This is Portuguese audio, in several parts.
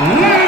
Yeah!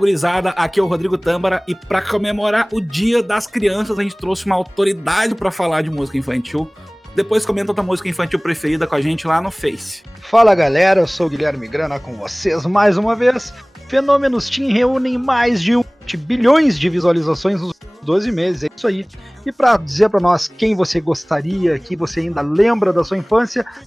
Gurizada, aqui é o Rodrigo Tâmbara e para comemorar o Dia das Crianças a gente trouxe uma autoridade para falar de música infantil. Depois comenta a tua música infantil preferida com a gente lá no Face. Fala galera, eu sou o Guilherme Grana com vocês mais uma vez. Fenômenos Team reúnem mais de 20 bilhões de visualizações nos 12 meses, é isso aí. E para dizer para nós quem você gostaria, que você ainda lembra da sua infância,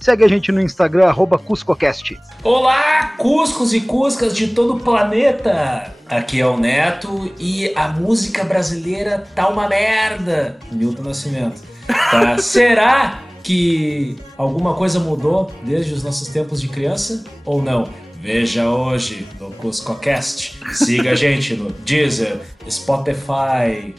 segue a gente no Instagram, arroba CuscoCast. Olá, Cuscos e Cuscas de todo o planeta! Aqui é o Neto e a música brasileira tá uma merda. Milton Nascimento. Tá? Será que alguma coisa mudou desde os nossos tempos de criança ou não? Veja hoje no CuscoCast. Siga a gente no Deezer, Spotify,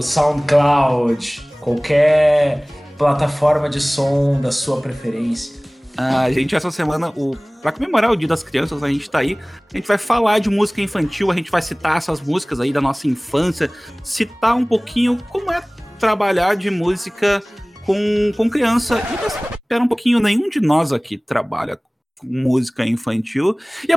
SoundCloud, qualquer plataforma de som da sua preferência. A gente essa semana, o para comemorar o Dia das Crianças, a gente tá aí, a gente vai falar de música infantil, a gente vai citar essas músicas aí da nossa infância, citar um pouquinho como é trabalhar de música com, com criança. E mas, espera um pouquinho, nenhum de nós aqui trabalha com música infantil. E é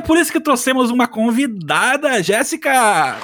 por isso que trouxemos uma convidada, Jéssica!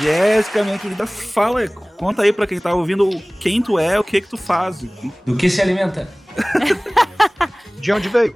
Jéssica, minha querida, fala, conta aí pra quem tá ouvindo quem tu é, o que que tu faz. Do que se alimenta? De onde veio?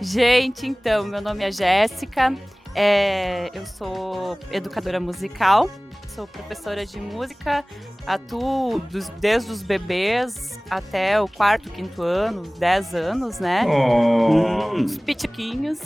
Gente, então, meu nome é Jéssica, é, eu sou educadora musical, sou professora de música, atuo dos- desde os bebês até o quarto, quinto ano, 10 anos, né? Oh. Hum, Os pitiquinhos.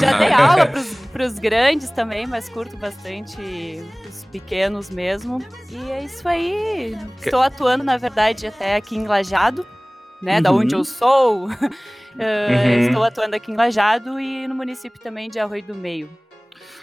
Já dei aula pros, pros grandes também, mas curto bastante os pequenos mesmo. E é isso aí. Estou atuando, na verdade, até aqui em Lajado, né? Da Uhum. onde eu sou. Eh, Uhum. Estou atuando aqui em Lajado e no município também de Arroio do Meio.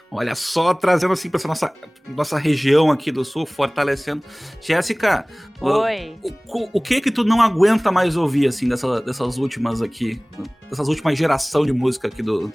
olha só, trazendo assim pra essa nossa, nossa região aqui do sul, fortalecendo. Jéssica, o- Oi. o, o que que tu não aguenta mais ouvir, assim, dessa, dessas últimas aqui, dessas últimas geração de música aqui do-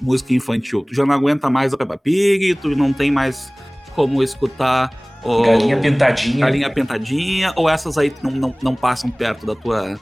música infantil? Tu já não aguenta mais a Peppa Pig, tu não tem mais como escutar o... Galinha pintadinha. Galinha Pentadinha, ou essas aí não, não, não passam perto da tua,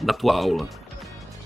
da tua aula?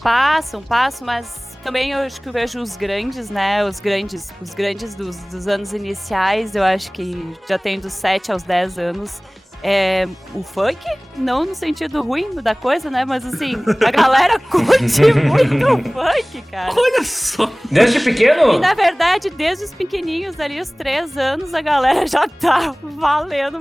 Passam, passam, mas também eu acho que eu vejo os grandes, né? Os grandes, os grandes dos, dos anos iniciais, eu acho que já tem dos 7 aos 10 anos. É, o funk, não no sentido ruim da coisa, né? Mas assim, a galera curte muito o funk, cara. Olha só! Desde E pequeno? na verdade, desde os pequenininhos ali, os três anos, a galera já tá valendo,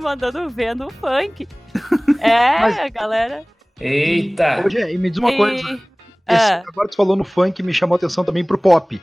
mandando ver no funk. É, Mas- a galera. Eita! Hoje, e me diz uma E- coisa. Esse, Ah. Agora tu falou no funk, me chamou a atenção também pro pop.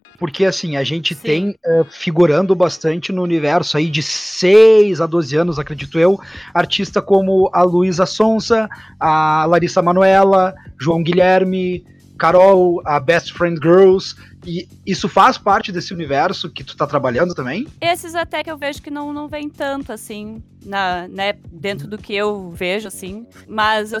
Porque assim, a gente Sim. tem eh, figurando bastante no universo aí de 6 a 12 anos, acredito eu, artista como a Luísa Sonza, a Larissa Manoela, João Guilherme, Carol, a Best Friend Girls, e isso faz parte desse universo que tu tá trabalhando também? Esses até que eu vejo que não, não vem tanto, assim, na, né, dentro do que eu vejo, assim. Mas eu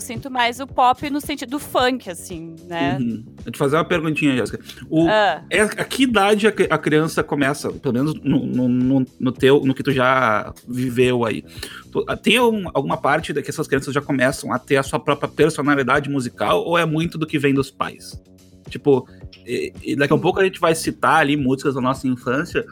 sinto mais o pop no sentido do funk, assim, né? Uhum. Vou te fazer uma perguntinha, Jéssica. O, Ah, é, a que idade a, a criança começa, pelo menos no, no, no, no teu, no que tu já viveu aí? Tu- ah, tem algum- alguma parte da que essas crianças já começam a ter a sua própria personalidade musical ou é muito do que vem dos pais? Tipo, e, e daqui a um pouco a gente vai citar ali músicas da nossa infância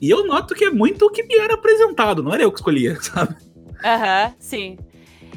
e eu noto que é muito o que me era apresentado, não era eu que escolhia, sabe? Aham, sim.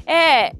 É,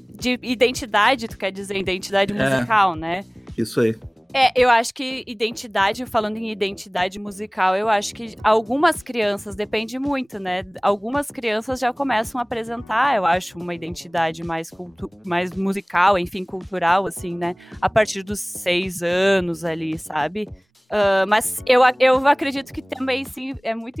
de identidade, tu quer dizer identidade É. musical, né? Isso aí. É, eu acho que identidade, falando em identidade musical, eu acho que algumas crianças, depende muito, né? Algumas crianças já começam a apresentar, eu acho, uma identidade mais, cultu mais musical, enfim, cultural, assim, né? A partir dos seis anos ali, sabe? Ah, mas eu, eu acredito que também, sim, é muito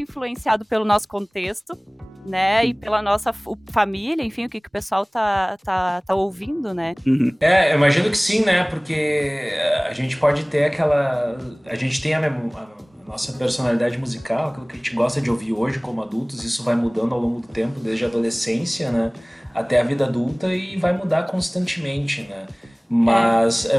influenciado pelo nosso contexto, né? E pela nossa família, enfim, o que, que o pessoal tá, tá, tá ouvindo, né? Uhum. É, eu imagino que sim, né? Porque a gente pode ter aquela. A gente tem a, mem- a nossa personalidade musical, aquilo que a gente gosta de ouvir hoje como adultos, isso vai mudando ao longo do tempo, desde a adolescência, né? Até a vida adulta e vai mudar constantemente, né? Mas é,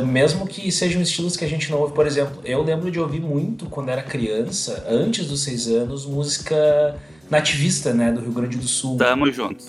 mesmo que sejam estilos que a gente não ouve, por exemplo, eu lembro de ouvir muito quando era criança, antes dos seis anos, música nativista, né, do Rio Grande do Sul. Tamo junto.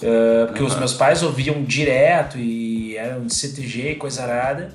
Porque os meus pais ouviam direto e eram de CTG e coisa arada.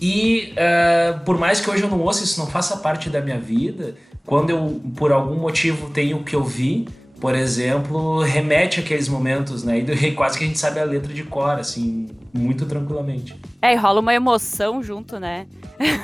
E ah, por mais que hoje eu não ouça, isso não faça parte da minha vida, quando eu, por algum motivo, tenho que ouvir, por exemplo, remete àqueles momentos, né? E do- e quase que a gente sabe a letra de cor, assim, muito tranquilamente. É, e rola uma emoção junto, né?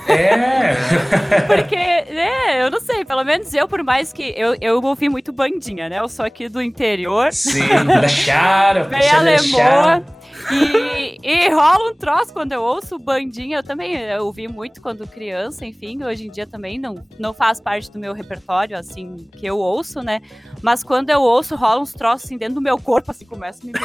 É! Porque, né, eu não sei, pelo menos eu, por mais que eu, eu ouvi muito bandinha, né? Eu sou aqui do interior, Sim, da Chara, Chara. alemoa. E, e rola um troço quando eu ouço bandinha. Eu também eu ouvi muito quando criança, enfim. Hoje em dia também não, não faz parte do meu repertório, assim, que eu ouço, né? Mas quando eu ouço, rola uns troços assim dentro do meu corpo, assim, começa a me mexer.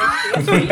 Assim,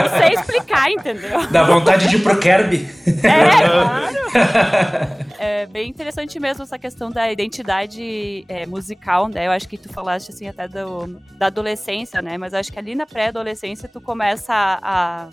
não sei explicar, entendeu? Dá vontade de ir pro Kirby. É, claro. É bem interessante mesmo essa questão da identidade é, musical, né? Eu acho que tu falaste assim até do, da adolescência, né? Mas acho que ali na pré-adolescência tu começa a, a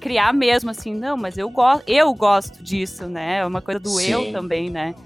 criar mesmo assim, não, mas eu gosto, eu gosto disso, né? É uma coisa do Sim. eu também, né?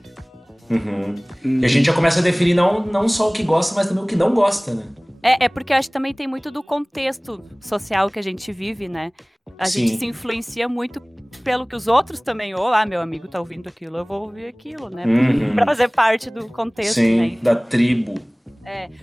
Uhum. E a gente já começa a definir não, não só o que gosta, mas também o que não gosta, né? É, é porque eu acho que também tem muito do contexto social que a gente vive, né? A Sim. gente se influencia muito pelo que os outros também, ou ah, meu amigo tá ouvindo aquilo, eu vou ouvir aquilo, né? Uhum. Pra fazer parte do contexto, Sim, né? da tribo.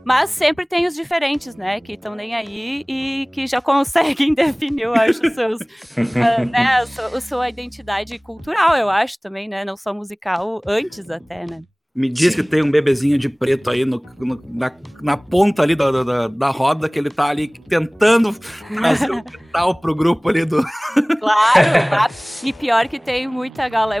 Mas sempre tem os diferentes, né? Que estão nem aí e que já conseguem definir, eu acho, seus, ah, né, a sua, a sua identidade cultural, eu acho também, né? Não só musical, antes até, né? Me diz Sim. que tem um bebezinho de preto aí no, no- na, na ponta ali da, da, da roda, que ele tá ali tentando fazer um metal pro grupo ali do. Claro, tá? e pior que tem muita galera,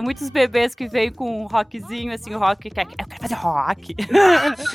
muitos bebês que veem com um rockzinho, assim, o rock, quer, eu quero fazer rock. eles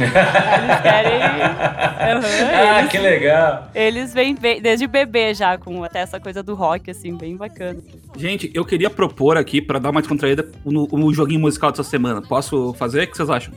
querem. Aham, ah, eles, que legal. eles vêm vêm desde bebê já, com até essa coisa do rock, assim, bem bacana. Gente, eu queria propor aqui, pra dar uma descontraída, o, o joguinho musical dessa semana. Posso fazer? O que vocês acham?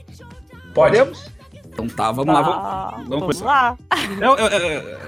Pode. Podemos? Então tá, vamos lá. Vamos, Ah, vamos começar. lá. É, é- é-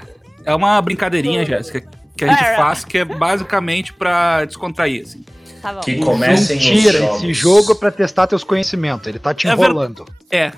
é uma brincadeirinha, Jéssica, que a gente É. faz que é basicamente pra descontrair, assim. Tá bom. Que comecem Mentira, jogos. esse jogo é pra testar teus conhecimentos. Ele tá te É ver- enrolando. É,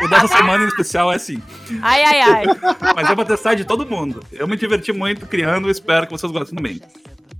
o dessa semana em especial é assim. Ai, ai, ai. Mas é pra testar de todo mundo. Eu me diverti muito criando e espero que vocês gostem também.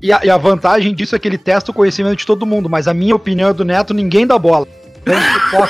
E a, e a vantagem disso é que ele testa o conhecimento de todo mundo, mas a minha opinião é do Neto, ninguém dá bola. Então,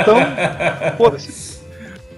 Então, foda-se.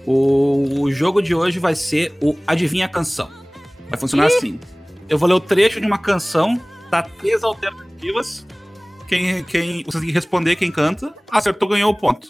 O, o jogo de hoje vai ser o Adivinha a Canção. Vai funcionar assim. Eu vou ler o trecho de uma canção, tá três alternativas. Quem, quem, vocês têm que responder quem canta. Acertou, ganhou o ponto.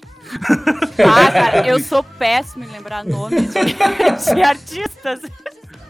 Ah, cara, eu sou péssimo em lembrar nomes de, de artistas.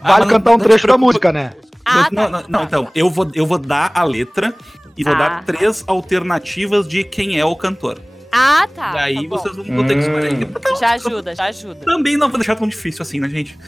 Ah, Vale mas cantar um trecho da música, né? Ah, não, tá, não, não, então, eu vou, eu vou dar a letra e vou Tá. dar três alternativas de quem é o cantor. Ah, tá. e aí tá vocês vão, ter que escolher. Hum. Então, Já ajuda, já ajuda. Também não vou deixar tão difícil assim, né, gente?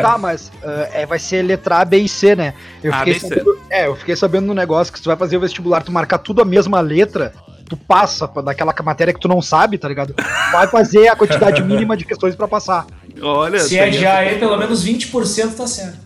Tá, mas ah, é, vai ser letra A, B e C, né? Eu A, fiquei B C. sabendo, é, eu fiquei sabendo no negócio que se tu vai fazer o vestibular, tu marcar tudo a mesma letra, tu passa pra daquela matéria que tu não sabe, tá ligado? Vai fazer a quantidade mínima de questões pra passar. Olha, Se é de essa- A aí, pelo menos 20% tá certo.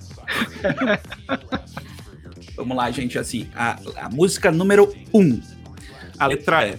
Vamos lá, gente, assim, a, a música número 1. Um. A letra é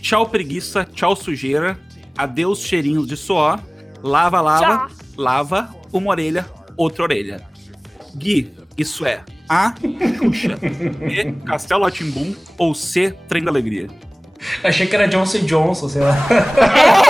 Tchau preguiça, tchau sujeira, adeus cheirinhos de suor, lava, lava, lava, uma orelha, outra orelha. Gui, isso é A, Xuxa, B, Castelo Atimbum ou C, Trem da Alegria. Achei que era Johnson Johnson, sei lá.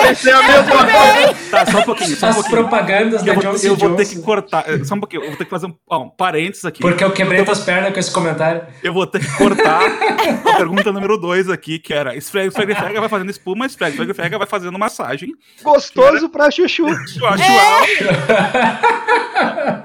Essa é a mesma Tá, só um pouquinho, só um As pouquinho. propagandas da Eu vou, Johnson eu vou ter Johnson. que cortar, eh, só um pouquinho, eu vou ter que fazer um, ó, um parênteses aqui. Porque eu quebrei tuas pernas com esse comentário. Eu vou ter que cortar a pergunta número 2 aqui, que era esfrega, esfrega, esfrega, vai fazendo espuma, esfrega, esfrega, esfrega, vai fazendo massagem. Gostoso pra chuchu. Chua, chua.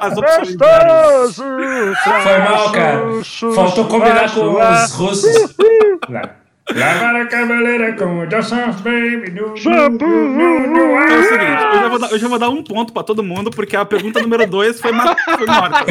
As opções Gostoso! Foi mal, cara. Faltou combinar com os russos. Não. Lavar a cabeleira com o Johnson's Baby. No, É o seguinte, eu já vou dar, eu já vou dar um ponto pra todo mundo, porque a pergunta número 2 foi, ma- foi morta.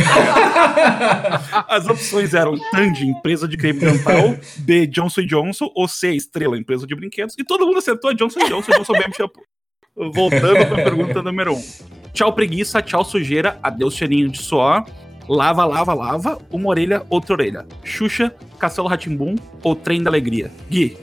As opções eram Tandy, empresa de creme dental, B, Johnson Johnson, ou C, Estrela, empresa de brinquedos. E todo mundo acertou Johnson Johnson, Johnson Baby Shampoo. Voltando pra pergunta número 1. Um. Tchau preguiça, tchau sujeira, adeus cheirinho de suor. Lava, lava, lava, uma orelha, outra orelha. Xuxa, Castelo Ratimbum ou Trem da Alegria? Gui.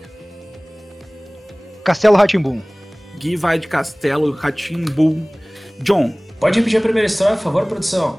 Castelo Ratimbum. Gui vai de Castelo Ratimbum. John, Pode repetir a primeira história, por favor, produção?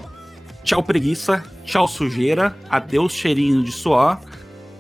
tchau preguiça, tchau sujeira, adeus cheirinho de suor.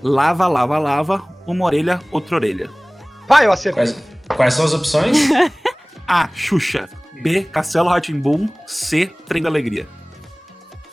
Lava, lava, lava, uma orelha, outra orelha. Vai, eu acertei. Quais, quais são as opções? A, Xuxa. B, Castelo Ratimbum. C, Trem da Alegria.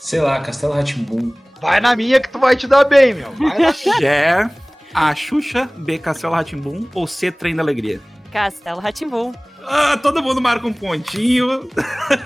Sei lá, Castelo Ratimbum. Vai na minha que tu vai te dar bem, meu. Vai na minha. É A, Xuxa. B, Castelo Ratimbum. Ou C, Trem da Alegria. Castelo Ratimbum. Ah, todo mundo marca um pontinho.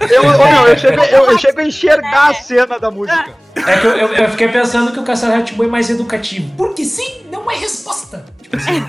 Eu, ô, meu, eu, chego, eu, eu chego a enxergar a cena da música. É que eu, eu- eu fiquei pensando que o Castelo Ratimbum é mais educativo. Porque sim, não é resposta. Tipo assim.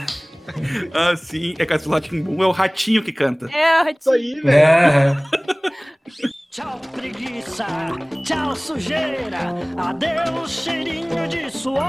Ah, sim, é Castelo Ratimbum. É o ratinho que canta. É, Isso aí, velho. É. Tchau, preguiça. Tchau, sujeira. Adeus, cheirinho de suor.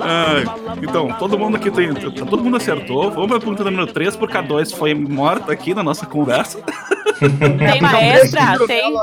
Ai, então, todo mundo aqui tem. Todo mundo acertou. Vamos pra pergunta número 3, porque a 2 foi morta aqui na nossa conversa. tem maestra? Tem.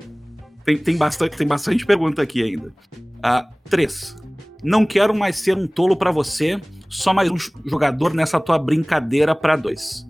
Tem, tem, bastante, tem bastante pergunta aqui ainda. Ah, 3. Não quero mais ser um tolo pra você, só mais um jogador nessa tua brincadeira pra dois.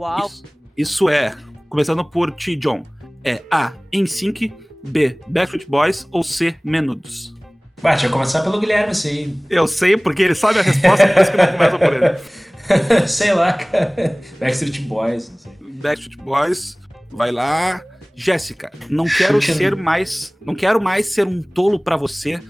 Uau. Isso, isso é, começando por ti, John. É A. NSYNC, B. Backstreet Boys ou C. Menudos. Bah, deixa eu começar pelo Guilherme, aí. Eu sei, porque ele sabe a resposta, por isso que eu não começo por ele. sei lá, cara. Backstreet Boys, não sei. Backstreet Boys, vai lá. Jéssica, não quero ser mais, não quero mais ser um tolo pra você.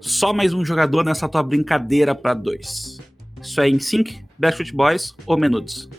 Só mais um jogador nessa tua brincadeira pra dois. Isso é em Sync, Backstreet Boys ou Menudos?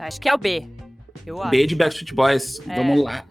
Eu acho que é o B. Eu acho. B de Backstreet Boys. É. Vamos lá.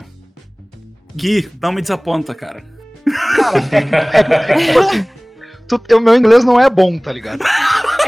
Gui, não me desaponta, cara. Tipo assim, tu- o meu inglês não é bom, tá ligado?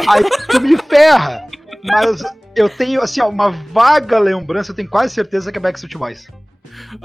Aí tu me ferra. Mas eu tenho, assim, ó, uma vaga lembrança, eu tenho quase certeza que é Backstreet Boys.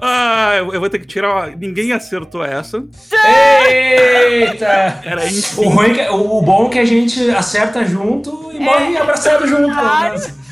Ah, eu, eu vou ter que tirar. Ninguém acertou essa. Eita! Era O, ruim que- o, o bom é que a gente acerta junto e morre abraçado junto. Claro. menos.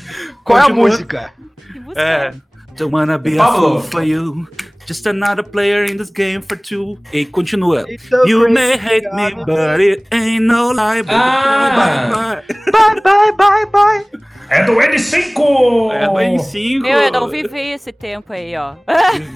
Qual é a música? Que música É. Don't wanna be a Pablo. fool for you. Just another player in this game for two. E continua. So You may hate me, but it ain't no lie. Ah. Bye, bye, bye, bye. É do N5! É do N5. Meu, eu não vivi esse tempo aí, ó.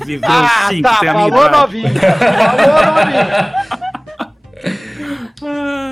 Viveu Ah, sim, tá, tem a minha falou idade. novinho. Falou novinho.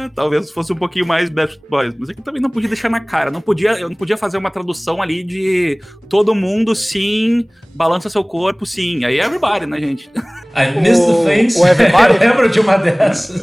Talvez fosse um pouquinho mais Backstreet Boys, mas é que eu também não podia deixar na cara. Não podia, eu não podia fazer uma tradução ali de todo mundo sim, balança seu corpo sim. Aí é everybody, né, gente? I miss O- the things. o Everybody? Eu lembro de uma dessas.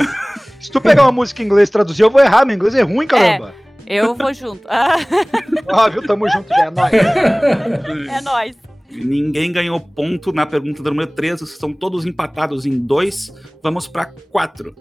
Se tu pegar uma música em inglês e traduzir, eu vou errar. Meu inglês é ruim, caramba. Eu vou junto. Ah, Ó, viu? Tamo junto já, é nóis. é nóis. Ninguém ganhou ponto na pergunta do número 3, vocês estão todos empatados em 2. Vamos pra 4.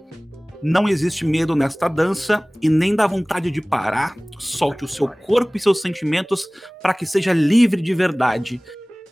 Não existe medo nesta dança e nem dá vontade de parar. Solte o seu corpo e seus sentimentos para que seja livre de verdade.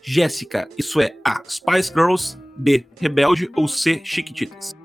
Jéssica, isso é A. Spice Girls, B. Rebelde ou C. Chiquititas.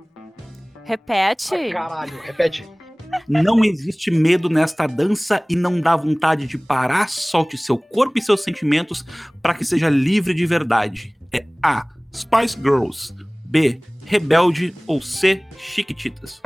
Repete. Caralho, repete. Não existe medo nesta dança e não dá vontade de parar. Solte seu corpo e seus sentimentos para que seja livre de verdade. É A. Spice Girls. B. Rebelde ou C. Chiquititas.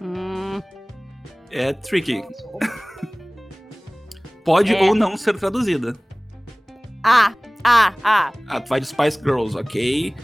Hum, É tricky. Pode É. ou não ser traduzida. A, A, A. Ah, tu vai de Spice Girls, ok.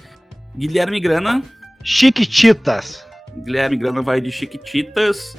Guilherme Grana. Chiquititas. Guilherme Grana vai de Chiquititas.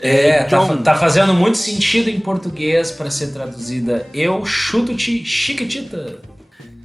É, tá, John. tá fazendo muito sentido em português para ser traduzida. Eu chuto-te chiquitita.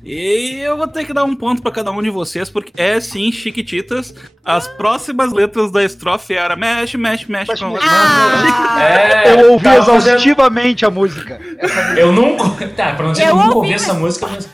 E eu vou ter que dar um ponto pra cada um de vocês, porque é sim, Chiquititas. As próximas letras da estrofe era mexe, mexe, mexe Mexe, com mexe. Ah, É, Eu ouvi tava fazendo- exaustivamente a música. Essa música. Eu nunca. Tá, pra não dizer que Eu eu nunca ouvi, ouvi essa música, mas.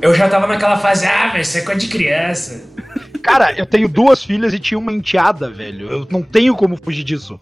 Eu já tava naquela fase, ah, mas isso é coisa de criança. Cara, eu tenho duas filhas e tinha uma enteada, velho. Eu não tenho como fugir disso.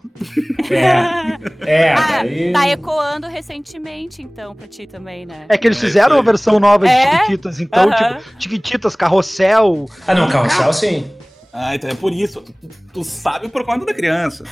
É. É, Ah, aí. tá ecoando recentemente, então, pra ti também, né? É que eles fizeram uma versão nova de É? Chiquititas, então, Aham. tipo, Chiquititas, Carrossel. Ah, não, carrossel sim. Ah, então é por isso. Tu, tu- tu sabe por conta da criança.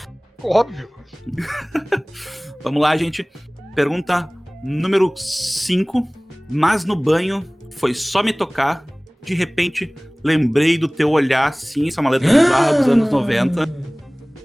Óbvio. Vamos lá, gente. Pergunta número 5. Mas no banho foi só me tocar. De repente, lembrei do teu olhar. Sim, isso é uma letra bizarra dos anos 90.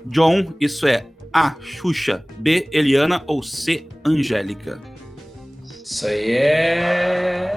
John, isso é A. Xuxa, B. Eliana ou C. Angélica? Isso aí é.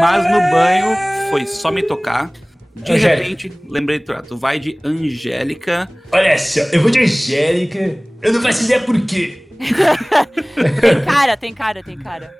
Mas no banho foi só me tocar. De Angélica. repente, lembrei do tu vai de Angélica. Olha só, eu vou de Angélica. Eu não faço ideia por quê. Tem cara, tem cara, tem cara.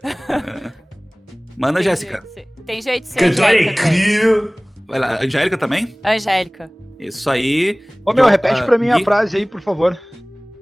Manda, Tem Jéssica. Tem jeito de ser Cantora Angélica também. incrível. Vai lá, Angélica também? Angélica. Isso aí. Ô, meu, repete ah, pra mim a frase aí, por favor.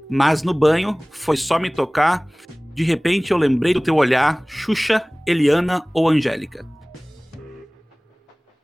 Mas no banho foi só me tocar. De repente eu lembrei do teu olhar, Xuxa, Eliana ou Angélica.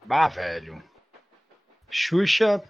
Bah, velho. Xuxa,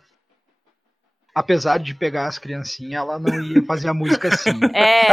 apesar de pegar as criancinhas, ela não ia fazer a música assim. É.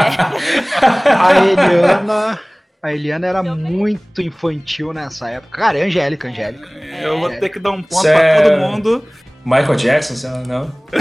A Eliana. A Eliana era muito infantil nessa época. Cara, é Angélica, Angélica. Eu vou ter que dar um ponto Cê- pra todo mundo. Michael Jackson, sei lá, não.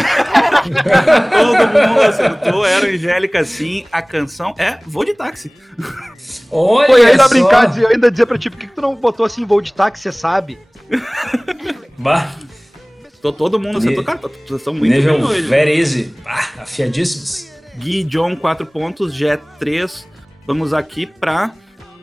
Todo mundo acertou, era Angélica sim. A canção é Vou de Táxi. Olha Pô, eu ainda só. brincar, eu ainda dizer pra ti, por que, que tu não botou assim voo de táxi, você sabe? Bah, Tô, todo mundo acertou. Ni- Cara, vocês são muito nível bem hoje. very easy. Ah, afiadíssimos. Gui John, 4 pontos. Jé, 3. Vamos aqui pra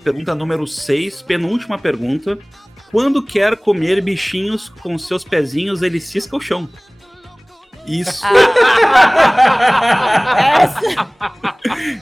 pergunta número 6, penúltima pergunta. Quando quer comer bichinhos com seus pezinhos, ele cisca o chão. Isso, Ah.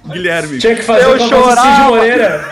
Guilherme. Tinha que fazer Eu com a voz do chorava. Cid Moreira.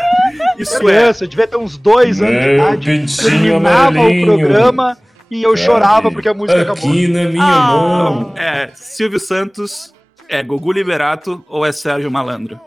Isso é. Criança, eu devia ter uns dois anos de idade. Terminava o programa e eu chorava porque a música acabou. Aqui na minha Ah. mão. É Silvio Santos, é Gugu Liberato ou é Sérgio Malandro?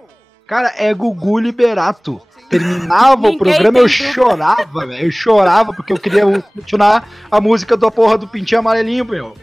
Cara, é Gugu Liberato. Terminava o programa, eu chorava, velho. Eu chorava porque eu queria continuar a música da porra do Pintinho Amarelinho, meu.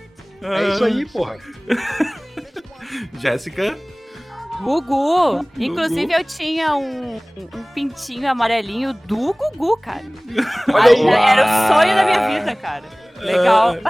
É isso aí, porra. Jéssica. Gugu. Inclusive, eu tinha um, um pintinho amarelinho do Gugu, cara. Olha aí. Era, era o sonho da minha vida, cara. Legal.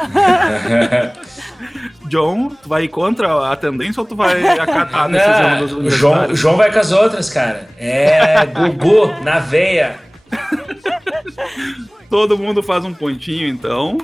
John, tu vai contra a tendência ou tu vai acatar a decisão dos o João, o? João vai com as outras, cara. É Gugu na veia. Todo mundo faz um pontinho, então.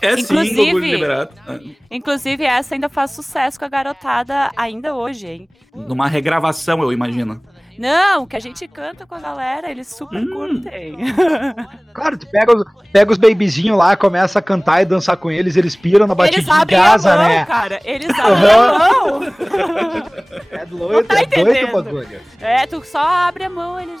É sim, Inclusive- Gugu Liberato. Ah, Inclusive, essa ainda faz sucesso com a garotada ainda hoje, hein? Numa regravação, eu imagino. Não, que a gente canta com a galera, eles super Hum. curtem. Claro, tu pega os, pega os babyzinhos lá, começa a cantar e dançar com eles, eles piram na Eles batidinha de abrem asa, a mão, né? cara. Eles abrem a mão. É doido, tá é doido o entendendo. bagulho. É, tu só abre a mão, eles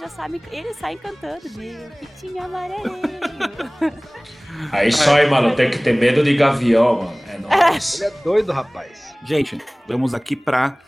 já sabem. Eles saem cantando. Meu pintinho amarelinho. Aí só aí, mano, tem que ter medo de gavião, mano. É nóis. Ele é doido, rapaz. Gente, vamos aqui pra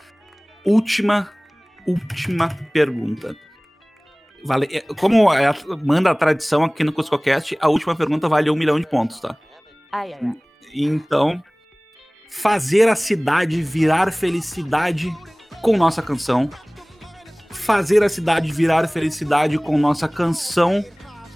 última, última pergunta. Vale, é, como é a- manda a tradição aqui no CuscoCast, a última pergunta vale um milhão de pontos, tá? Ai, ai, ai. Então, fazer a cidade virar felicidade com nossa canção. Fazer a cidade virar felicidade com nossa canção.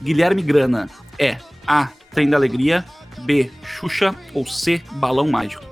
Guilherme Grana é A. Trem da Alegria, B. Xuxa ou C. Balão Mágico.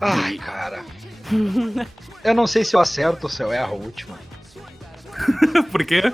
Ai, cara. Eu não sei se eu acerto ou se eu erro a última. Por quê?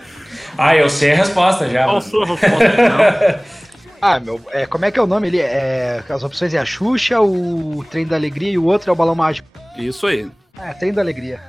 Ah, eu sei a resposta já. Qual sua resposta, então? Ah, meu, é, como é que é o nome? Ele é, as opções é a Xuxa, o Trem da Alegria e o outro é o Balão Mágico. Isso aí. É, Trem da Alegria.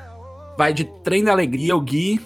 Vai de Trem da Alegria, o Gui,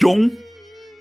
John.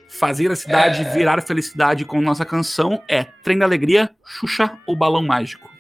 Fazer a cidade virar felicidade com nossa canção é Trem da Alegria, Xuxa ou Balão Mágico.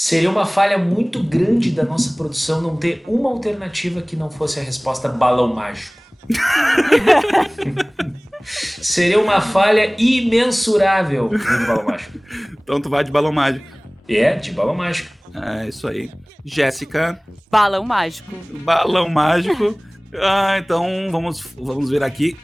Seria uma falha muito grande da nossa produção não ter uma alternativa que não fosse a resposta balão mágico. Seria uma falha imensurável balão mágico. Então tu vai de Balão Mágico. É, de balão mágico. É isso aí. Jéssica, Balão mágico. Balão Mágico. Ah, então vamos, vamos ver aqui.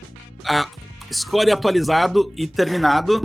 A score atualizado e terminado.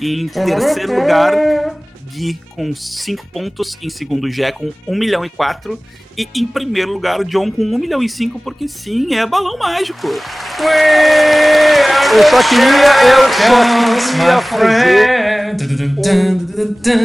Em terceiro lugar, Gui com 5 pontos. Em segundo, Jé com 1 milhão e 4. E em primeiro lugar, o John com 1 milhão e 5, porque sim, é balão mágico. Eu só queria, eu só queria fazer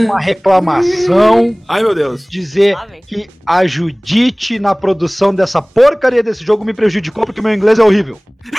uma reclamação, Ai, meu Deus. dizer que a Judite na produção dessa porcaria desse jogo me prejudicou porque meu inglês é horrível.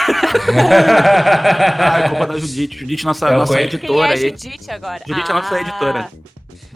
Ah, é culpa da Judite. Judite, nossa, Eu nossa. Quem editora é aí. Judite agora? Judite é nossa Ah, editora.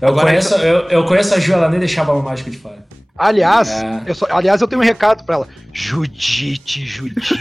Eu, Agora conheço, eu, eu conheço a Ju, ela nem deixava a mágica de fora. Aliás, É. eu só- aliás, eu tenho um recado pra ela. Judite, Judite.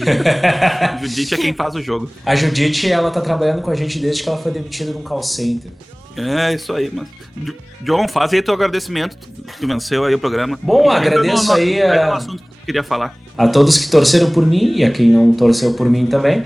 Judite é quem faz o jogo. A Judite, ela tá trabalhando com a gente desde que ela foi demitida num call center. É, isso aí, mano. Jo- John, faz aí teu agradecimento. Tu, venceu aí o programa. Bom, E agradeço no- no- aí a- no assunto que tu queria falar. A todos que torceram por mim e a quem não torceu por mim também.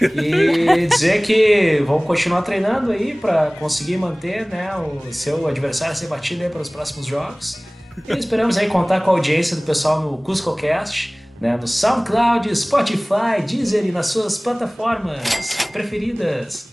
E dizer que vamos continuar treinando aí pra conseguir manter né, o seu adversário ser batido aí para os próximos jogos. E esperamos aí contar com a audiência do pessoal no CuscoCast, né, no SoundCloud, Spotify, Deezer e nas suas plataformas preferidas.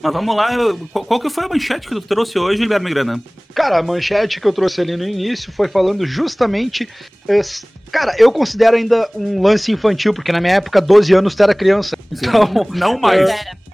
Mas vamos lá, qual, que foi a manchete que tu trouxe hoje, Guilherme Grana? Cara, a manchete que eu trouxe ali no início foi falando justamente. Cara, eu considero ainda um lance infantil, porque na minha época, 12 anos, tu era criança. Então, Não mais.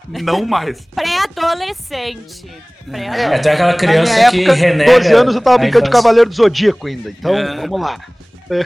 Não mais. Pré-adolescente. Pré É, tu é aquela criança que época, renega. 12 anos, eu tava brincando de. Cavaleiro do Zodíaco ainda. Então, É. vamos lá.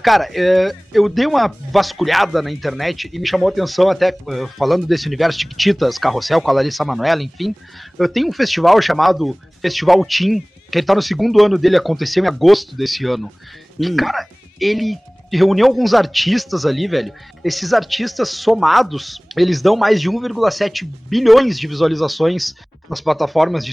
Cara, eh, eu dei uma vasculhada na internet e me chamou a atenção até eh, falando desse universo Tiquititas, Carrossel com a Larissa Manoela, enfim. Eu tenho um festival chamado Festival Team, que ele tá no segundo ano dele, aconteceu em agosto desse ano. Que, Hum. cara, ele reuniu alguns artistas ali, velho. Esses artistas somados, eles dão mais de 1,7 bilhões de visualizações nas plataformas de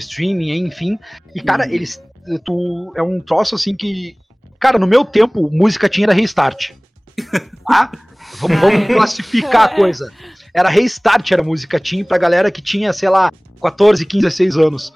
streaming, enfim. E, cara, Uhum. eles. Tu, é um troço assim que. Cara, no meu tempo, música tinha era restart. Tá? Vamos, vamos classificar a coisa. Era restart, era música tinha pra galera que tinha, sei lá, 14, 15, 16 anos.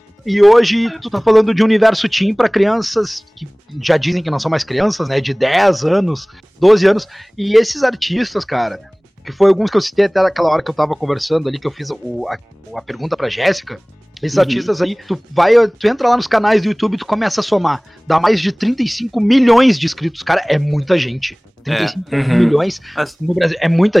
E hoje tu tá falando de universo teen pra crianças que já dizem que não são mais crianças, né? De 10 anos, 12 anos. E esses artistas, cara, que foi alguns que eu citei até naquela hora que eu tava conversando ali, que eu fiz o- a, a pergunta pra Jéssica. Esses Uhum. artistas aí, tu vai, tu entra lá nos canais do YouTube e tu começa a somar. Dá mais de 35 milhões de inscritos. Cara, é muita gente. 35 Uhum. milhões Mas no Brasil. É muita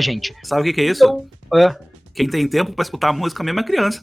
gente. sabe o que, que é isso? Então, é. Quem tem tempo pra escutar música mesmo é criança.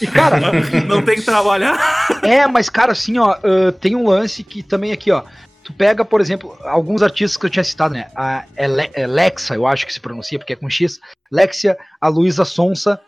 E, cara, Não tem que trabalhar. É, mas, cara, assim, ó, ah, tem um lance que também aqui, ó. Tu pega, por exemplo, alguns artistas que eu tinha citado, né? A é Lexa, eu acho que se pronuncia, porque é com X. Lexia, a Luísa Sonsa,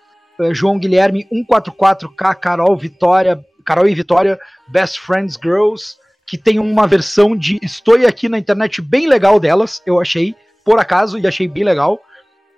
João Guilherme, 144K, Carol Vitória, Carol e Vitória, Best Friends Girls, que tem uma versão de Estou aqui na internet bem legal delas, eu achei, por acaso, e achei bem legal.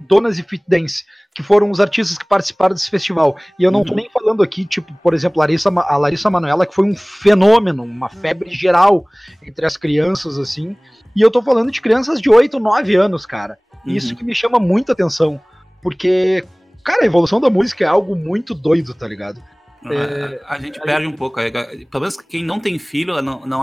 Donas e Fit Dance, que foram os artistas que participaram desse festival. E eu não tô Uhum. nem falando aqui, tipo, por exemplo, Larissa, a Larissa Manoela, que foi um fenômeno, uma febre geral entre as crianças, assim. E eu tô falando de crianças de 8, 9 anos, cara. E Isso que me chama muita atenção. Porque, cara, a evolução da música é algo muito doido, tá ligado? É, a, a gente perde um pouco. Pelo menos quem não tem filho não, não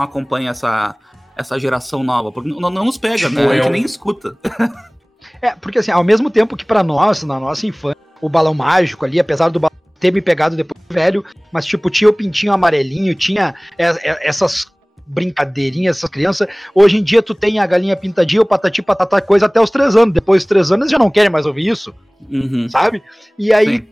acompanha essa, essa geração nova. Porque não, não nos pega, Tipo né? A gente eu. nem escuta. É, porque assim, ao mesmo tempo que pra nós, na nossa infância, o balão mágico ali, apesar do balão ter me pegado depois de velho, mas tipo, tinha o pintinho amarelinho, tinha é, é, essas brincadeirinhas, essas crianças. Hoje em dia tu tem a galinha pintadinha, o patati patatá, coisa até os três anos. Depois dos três anos eles já não querem mais ouvir isso, Uhum. sabe? E aí, Sim.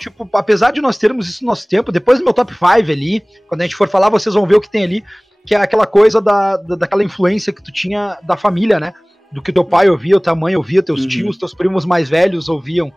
tipo, apesar de nós termos isso no nosso tempo, depois do meu top 5 ali, quando a gente for falar, vocês vão ver o que tem ali, que é aquela coisa da, da- daquela influência que tu tinha da família, né? Do que teu pai ouvia, tua mãe ouvia, teus Uhum. tios, teus primos mais velhos ouviam.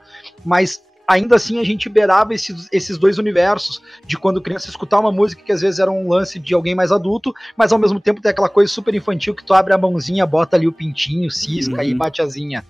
Mas ainda assim a gente beirava esses, esses dois universos, de quando criança escutar uma música que às vezes era um lance de alguém mais adulto, mas ao mesmo tempo tem aquela coisa super infantil que tu abre a mãozinha, bota ali o pintinho, cisca e Uhum. bate asinha.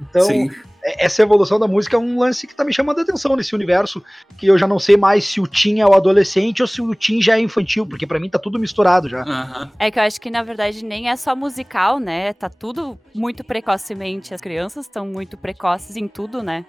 Então, Sim. é- essa evolução da música é um lance que tá me chamando a atenção nesse universo, que eu já não sei mais se o teen é o adolescente ou se o teen já é infantil, porque pra mim tá tudo misturado já. Aham. É que eu acho que na verdade nem é só musical, né? Tá tudo muito precocemente. As crianças estão muito precoces em tudo, né?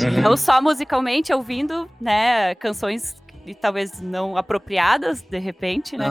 Uhum. Não só musicalmente, ouvindo, né, canções que talvez não apropriadas, de repente, né?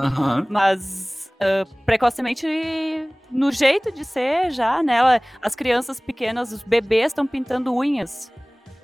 Mas ah, precocemente no jeito de ser já, né? As crianças pequenas, os bebês estão pintando unhas.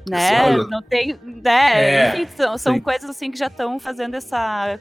né? Olha. Não tem, né? É, Enfim, são, são coisas assim que já estão fazendo essa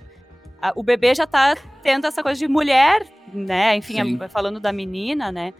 a- o bebê já tá tendo essa coisa de mulher, né? Enfim, a- falando da menina, né?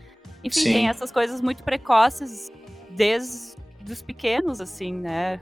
Enfim, Sim. tem essas coisas muito precoces desde os pequenos, assim, né?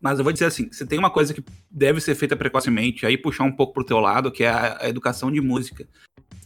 Mas eu vou dizer assim, se tem uma coisa que deve ser feita precocemente, aí puxar um pouco pro teu lado, que é a, educação de música.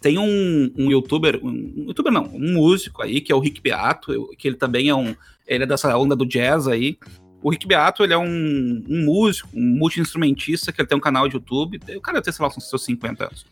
Tem um, um youtuber, um, youtuber não, um músico aí, que é o Rick Beato, que ele também é um, ele é dessa onda do jazz aí. O Rick Beato, ele é um, um músico, um multi-instrumentista, que ele tem um canal de YouTube, o cara tem, sei lá, seus 50 anos.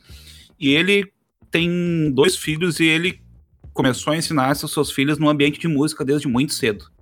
E ele tem dois filhos e ele começou a ensinar seus filhos no ambiente de música desde muito cedo.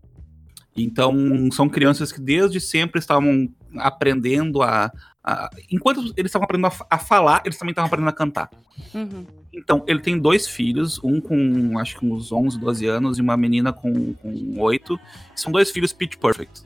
Então, são crianças que desde sempre estavam aprendendo a. a- enquanto eles estavam aprendendo a, a falar, eles também estavam aprendendo a cantar. Uhum. Então, ele tem dois filhos, um com acho que uns 11, 12 anos e uma menina com, com 8. São dois filhos pitch perfect.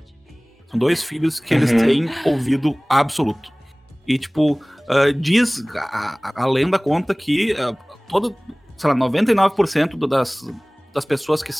São dois filhos que eles Uhum. têm ouvido absoluto. E, tipo, ah, diz, a, a- lenda conta que ah, todo, sei lá, 99% do- das, das pessoas que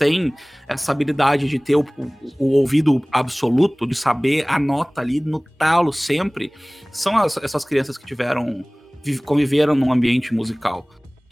têm essa habilidade de ter o, o- o ouvido absoluto, de saber a nota ali no talo sempre, são as- essas crianças que tiveram, vi- conviveram num ambiente musical.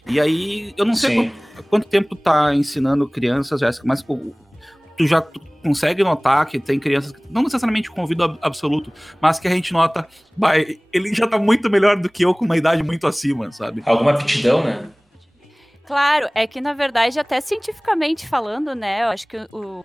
E aí, eu não sei quanto, quanto tempo tu tá ensinando crianças, Jéssica, mas tu já tu consegue notar que tem crianças, que, não necessariamente com ouvido ab- absoluto, mas que a gente nota, bah, ele já tá muito melhor do que eu com uma idade muito acima, sabe? Alguma aptidão, né? Claro, é que na verdade, até cientificamente falando, né? Eu acho que o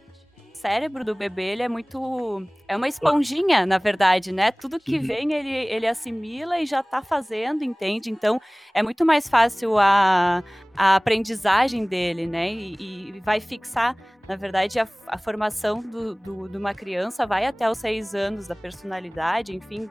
cérebro do bebê ele é muito. É uma esponjinha, na verdade, né? Tudo que Uhum. vem ele, ele assimila e já tá fazendo, entende? Então é muito mais fácil a, a aprendizagem dele, né? E, e vai fixar, na verdade, a, a formação do, do- de uma criança vai até os seis anos da personalidade, enfim.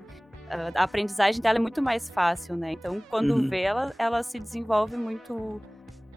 A a aprendizagem dela é muito mais fácil, né? Então, quando Uhum. vê, ela, ela se desenvolve muito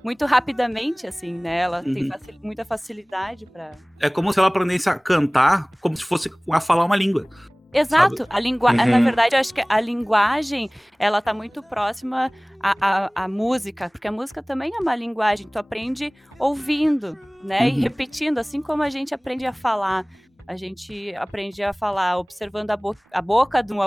muito rapidamente, assim, né? Ela tem Uhum. facil- muita facilidade para. É como se ela aprendesse a cantar como se fosse a falar uma língua. Exato, a língua, Uhum. na verdade, eu acho que a linguagem, ela tá muito próxima à, à, à música, porque a música também é uma linguagem, tu aprende ouvindo, né, e Uhum. repetindo, assim como a gente aprende a falar, a gente aprende a falar observando a, bo a boca de uma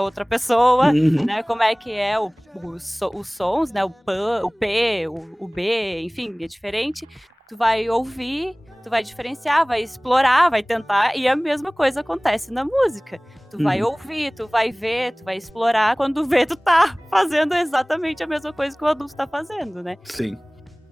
outra pessoa, Uhum. né, como é que é o, o so- os sons, né, o P, o P, o, o B, enfim, é diferente. Tu vai ouvir, tu vai diferenciar, vai explorar, vai tentar, e a mesma coisa acontece na música. Tu vai Uhum. ouvir, tu vai ver, tu vai explorar, quando vê, tu tá fazendo exatamente a mesma coisa que o adulto tá fazendo, né? Sim.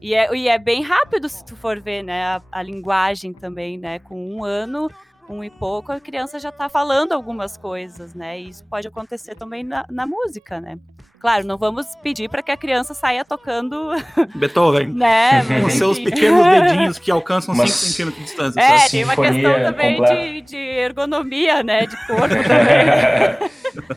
E é, e é bem rápido se tu for ver, né, a, a linguagem também, né, com um ano, um e pouco, a criança já tá falando algumas coisas, né, e isso pode acontecer também na, na música, né. Claro, não vamos pedir para que a criança saia tocando, Beethoven. né, Com mas seus enfim. pequenos dedinhos que alcançam 5 Mas- centímetros de distância. É, tem uma sinfonia questão também de, de ergonomia, né, de corpo também.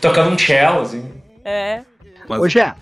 Tocando um cello, assim. é. Mas- Ô, Gé,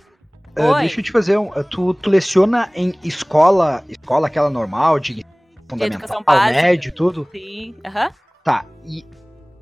eh, Oi. deixa eu te fazer um. eh, Tu, tu leciona em escola, escola aquela normal, de fundamental, básica. médio tudo? Sim, aham. Tá, e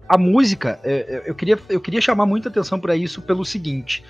a música, eh, eu, eu queria, eu queria chamar muita atenção para isso pelo seguinte.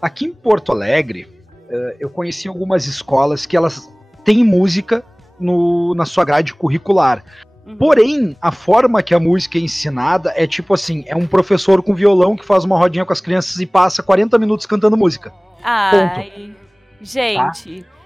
Aqui em Porto Alegre, eh, eu conheci algumas escolas que elas têm música no, na sua grade curricular. Uhum. Porém, a forma que a música é ensinada é tipo assim: é um professor com violão que faz uma rodinha com as crianças e passa 40 minutos cantando música. Ai, gente. Tá,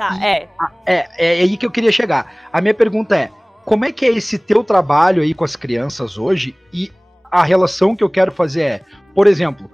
E- é. É, é aí que eu queria chegar. A minha pergunta é: como é que é esse teu trabalho aí com as crianças hoje? E a relação que eu quero fazer é, por exemplo,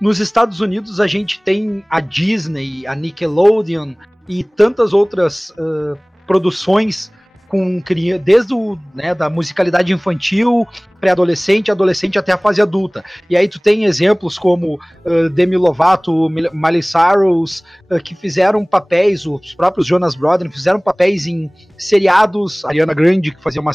nos Estados Unidos a gente tem a Disney, a Nickelodeon e tantas outras ah, produções com desde o, né, da musicalidade infantil, pré-adolescente, adolescente até a fase adulta. E aí tu tem exemplos como ah, Demi Lovato, Mil- Miley Cyrus, uh, que fizeram papéis, os próprios Jonas Brothers fizeram papéis em seriados, Ariana Grande que fazia uma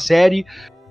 série,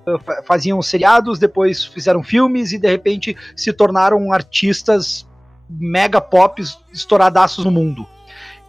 uh, fa- faziam seriados, depois fizeram filmes e de repente se tornaram artistas mega pop estouradaços no mundo.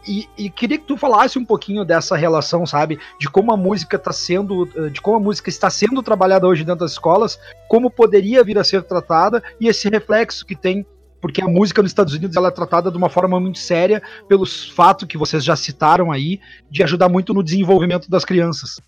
E, e queria que tu falasse um pouquinho dessa relação, sabe, de como a música está sendo, uh, de como a música está sendo trabalhada hoje dentro das escolas, como poderia vir a ser tratada e esse reflexo que tem porque a música nos Estados Unidos ela é tratada de uma forma muito séria pelos fatos que vocês já citaram aí de ajudar muito no desenvolvimento das crianças.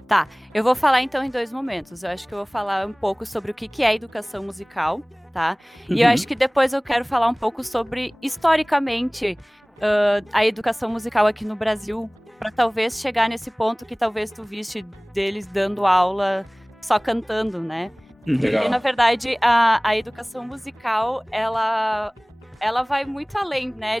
Tá, eu vou falar então em dois momentos. Eu acho que eu vou falar um pouco sobre o que que é educação musical, tá? E eu Uhum. acho que depois eu quero falar um pouco sobre, historicamente, ah, a educação musical aqui no Brasil, para talvez chegar nesse ponto que talvez tu viste deles dando aula só cantando, né? Uhum. Legal. E na verdade a, a educação musical ela ela vai muito além, né,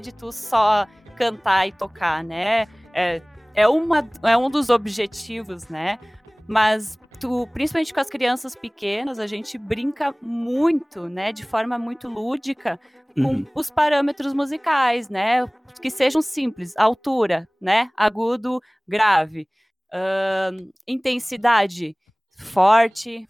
de tu só cantar e tocar, né? É, é, uma, é um dos objetivos, né? Mas tu, principalmente com as crianças pequenas, a gente brinca muito, né, de forma muito lúdica com Uhum. os parâmetros musicais, né? Que sejam simples, altura, né? Agudo, grave, ahn, intensidade, forte,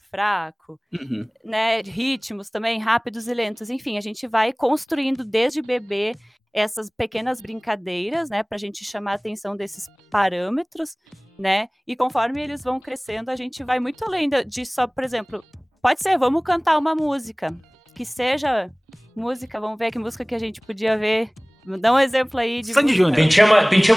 fraco, Uhum. né, ritmos também rápidos e lentos. Enfim, a gente vai construindo desde bebê essas pequenas brincadeiras, né, para a gente chamar a atenção desses parâmetros, né? E conforme eles vão crescendo, a gente vai muito além de só, por exemplo, pode ser, vamos cantar uma música que seja música, vamos ver que música que a gente podia ver. Dá um exemplo aí de Sandy. Júnior. Pintinho, pintinho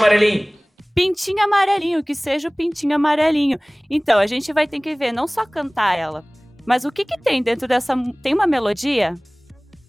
amarelinho. pintinho amarelinho, que seja o pintinho amarelinho. Então, a gente vai ter que ver, não só cantar ela, mas o que que tem dentro dessa... Tem uma melodia?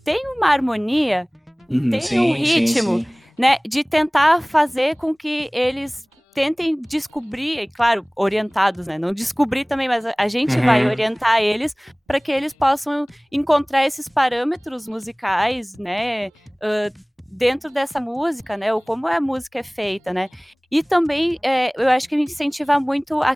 Tem uma harmonia? Uhum. Tem Sim, um sim, ritmo, sim. né? De tentar fazer com que eles tentem descobrir, e claro, orientados, né? Não descobrir também, mas a- gente Uhum. vai orientar eles para que eles possam encontrar esses parâmetros musicais, né? ah, dentro dessa música, né? Ou como a música é feita, né? E também, é, eu acho que incentivar muito a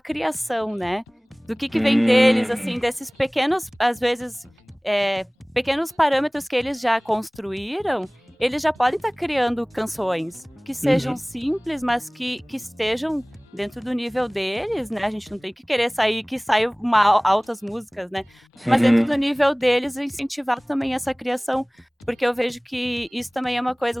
criação, né? Do que, que vem Hum. deles, assim, desses pequenos, às vezes, é, pequenos parâmetros que eles já construíram, eles já podem estar criando canções que sejam Uhum. simples, mas que, que estejam dentro do nível deles, né? A gente não tem que querer sair que saiam uma, altas músicas, né? Mas Uhum. dentro do nível deles, incentivar também essa criação, porque eu vejo que isso também é uma coisa,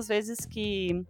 às vezes, que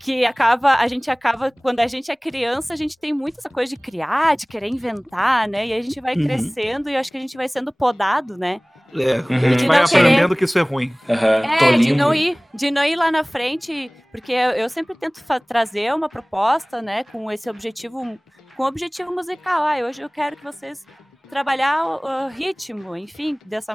que acaba, a gente acaba, quando a gente é criança, a gente tem muito essa coisa de criar, de querer inventar, né? E a gente vai Uhum. crescendo e eu acho que a gente vai sendo podado, né? É, a Uhum. gente De vai aprendendo que isso é ruim. Aham, É, tô de não ir, de não ir lá na frente, porque eu, sempre tento trazer uma proposta, né, com esse objetivo, com objetivo musical. Ah, hoje eu quero que vocês trabalhar o, o ritmo, enfim, dessa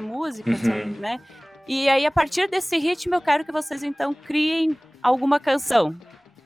música, Uhum. sabe, né? E aí a partir desse ritmo eu quero que vocês então criem alguma canção.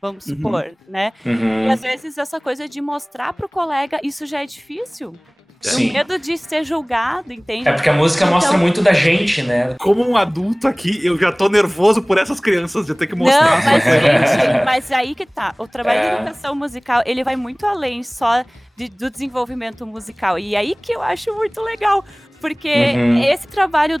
Vamos Uhum. supor, né? Uhum. E às vezes essa coisa de mostrar pro colega, isso já é difícil. Sim. O medo de ser julgado, entende? É porque a música Então- mostra muito da gente, né? Como um adulto aqui, eu já tô nervoso por essas crianças de ter que mostrar. Não, as mas, gente, mas aí que tá. O trabalho É. de educação musical, ele vai muito além só de- do desenvolvimento musical. E aí que eu acho muito legal. Porque Uhum. esse trabalho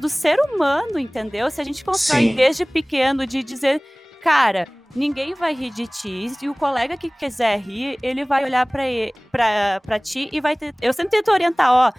do ser humano, entendeu? Se a gente constrói Sim. desde pequeno de dizer, cara, ninguém vai rir de ti. E o colega que quiser rir, ele vai olhar pra, e- pra, pra ti e vai ter. Eu sempre tento orientar, ó.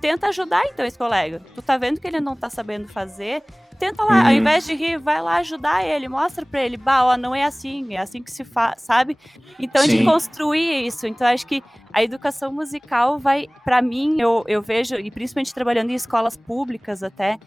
Tenta ajudar então esse colega. Tu tá vendo que ele não tá sabendo fazer? Tenta lá, Uhum. ao invés de rir, vai lá ajudar ele, mostra pra ele, bah, ó, não é assim, é assim que se faz, sabe? Então, de Sim. construir isso. Então, acho que a educação musical vai, pra mim, eu, eu vejo, e principalmente trabalhando em escolas públicas até,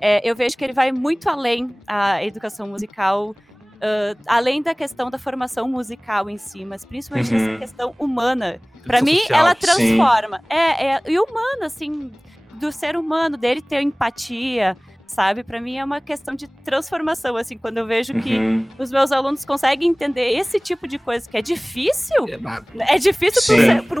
é, eu vejo que ele vai muito além a educação musical, ah, além da questão da formação musical em si, mas principalmente Uhum. essa questão humana. Pra Educação mim, social, ela sim. transforma. É, é, e humano, assim, do ser humano, dele ter empatia, sabe? Pra mim é uma questão de transformação, assim, quando eu vejo que Uhum. os meus alunos conseguem entender esse tipo de coisa que é difícil. É nada. É difícil para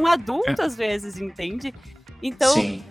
um adulto, às vezes, entende? Então, Sim.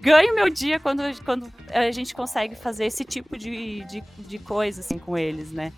ganho meu dia quando, quando a gente consegue fazer esse tipo de, de, de coisa, assim, com eles, né?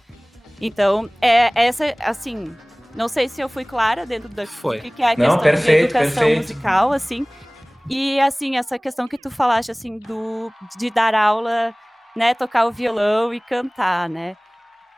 Então, é essa, assim, não sei se eu fui clara dentro da Foi. que, que é a Não, questão perfeito, de educação perfeito. musical, assim. E, assim, essa questão que tu falaste, assim, do, de dar aula, né, tocar o violão e cantar, né?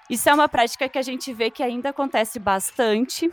Isso é uma prática que a gente vê que ainda acontece bastante,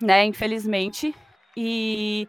né, infelizmente. E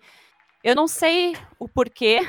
eu não sei o porquê,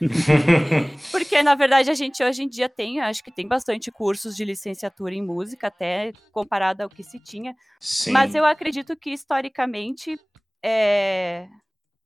porque na verdade a gente hoje em dia tem, acho que tem bastante cursos de licenciatura em música, até comparado ao que se tinha. Sim. Mas eu acredito que historicamente é,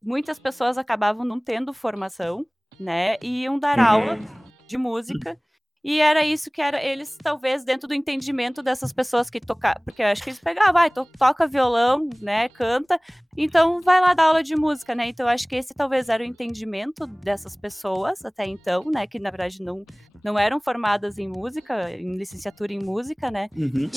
muitas pessoas acabavam não tendo formação, né? E iam dar Uhum. aula de música. E era isso que era eles, talvez, dentro do entendimento dessas pessoas que tocavam. Porque eu acho que eles pegavam, vai, to toca violão, né? Canta. Então vai lá dar aula de música, né? Então eu acho que esse talvez era o entendimento dessas pessoas até então, né? Que na verdade não, não eram formadas em música, em licenciatura em música, né? Uhum. E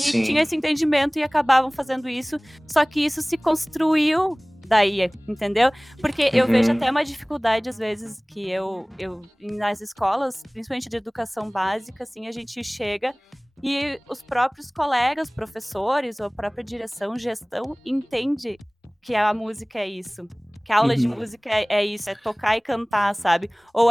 Sim. tinha esse entendimento e acabavam fazendo isso. Só que isso se construiu daí, entendeu? Porque eu Uhum. vejo até uma dificuldade, às vezes, que eu, eu nas escolas, principalmente de educação básica, assim, a gente chega e os próprios colegas, professores, ou a própria direção, gestão, entende que a música é isso. Que a aula de Uhum. música é, é isso, é tocar e cantar, sabe? Ou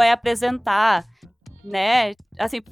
é apresentar, né? Assim,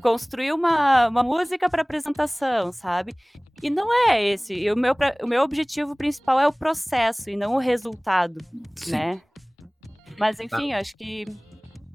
construir uma, uma música para apresentação, sabe? E não é esse. E o meu, o meu objetivo principal é o processo e não o resultado, Sim. né? Mas enfim, acho que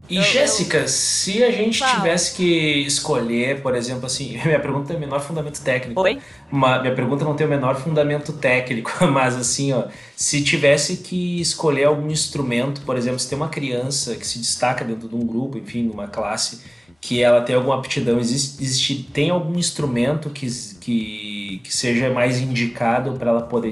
E Eu- Jéssica, se a gente Fala. tivesse que escolher, por exemplo, assim, minha pergunta tem o menor fundamento técnico. Oi? Uma- minha pergunta não tem o menor fundamento técnico, mas assim, ó, se tivesse que escolher algum instrumento, por exemplo, se tem uma criança que se destaca dentro de um grupo, enfim, numa classe, que ela tem alguma aptidão, existe, existe- tem algum instrumento que, que, que seja mais indicado para ela poder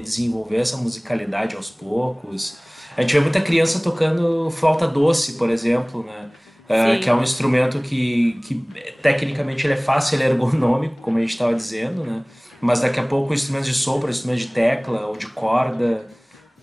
desenvolver essa musicalidade aos poucos? A gente vê muita criança tocando flauta doce, por exemplo, né? Sim. que é um instrumento que, que tecnicamente ele é fácil, ele é ergonômico, como a gente estava dizendo, né? Mas daqui a pouco instrumentos de sopro, instrumentos de tecla ou de corda,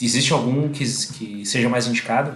existe algum que, que seja mais indicado?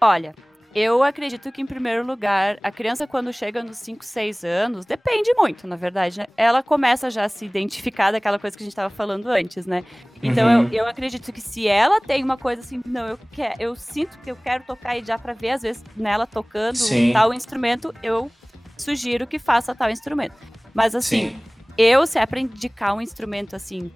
Olha, eu acredito que, em primeiro lugar, a criança, quando chega nos 5, 6 anos, depende muito, na verdade, né? Ela começa já a se identificar daquela coisa que a gente estava falando antes, né? Então, Uhum. eu, eu acredito que se ela tem uma coisa assim, não, eu, quero, eu sinto que eu quero tocar e já pra ver, às vezes, nela tocando Sim. tal instrumento, eu sugiro que faça tal instrumento. Mas, assim, Sim. eu, se é pra indicar um instrumento assim,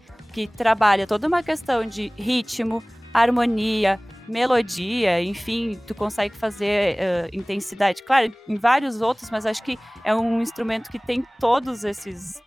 que trabalha toda uma questão de ritmo, harmonia, melodia, enfim, tu consegue fazer eh, intensidade. Claro, em vários outros, mas acho que é um instrumento que tem todos esses.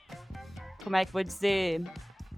Como é que eu vou dizer?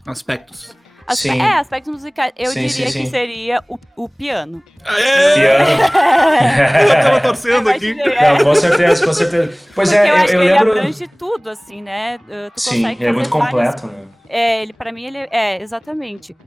Aspectos. Aspe- Sim. É, aspectos musicais. Eu Sim, diria sim, que seria o, o piano. Aê! Piano. Eu tava torcendo aqui. É. Não, com certeza, com certeza. Pois Porque é, eu eu, acho eu que lembro. ele abrange tudo, assim, né? Uh, tu Sim, consegue ele é muito completo, né? É, ele para mim ele é, exatamente.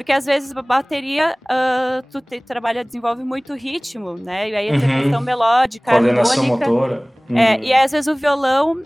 Porque às vezes a bateria ah, tu te- trabalha, desenvolve muito ritmo, né? E aí tem a Uhum. questão melódica, Coordenação harmônica. motora. É, Uhum. e aí, às vezes o violão,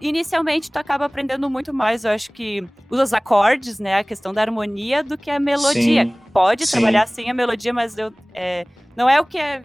inicialmente tu acaba aprendendo muito mais, eu acho que os acordes, né? A questão da harmonia do que a melodia. Sim, Pode sim. trabalhar sim a melodia, mas eu, é, não é o que é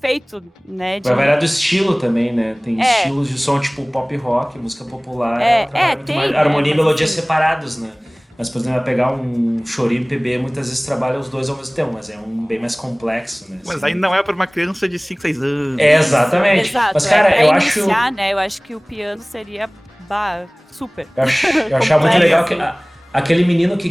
feito, né? de- Vai variar do estilo também, né? Tem É. estilos de som tipo pop rock, música popular. É, é, muito tem, mais- harmonia e mas melodia separados, né? Mas, por exemplo, vai pegar um choro e MPB, muitas vezes trabalha os dois ao mesmo tempo, mas é um bem mais complexo, né? Mas Assim. aí não é pra uma criança de 5, 6 anos. É, exatamente. Exato, mas, é, cara, pra eu acho. iniciar, né? Eu acho que o piano seria bah, super. Eu, ach, eu achava muito legal que a- aquele menino que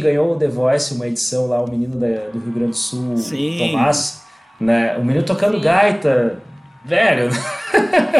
ganhou o The Voice, uma edição lá, o menino da- do Rio Grande do Sul, Sim. Tomás, né? O menino tocando Sim. gaita. Velho,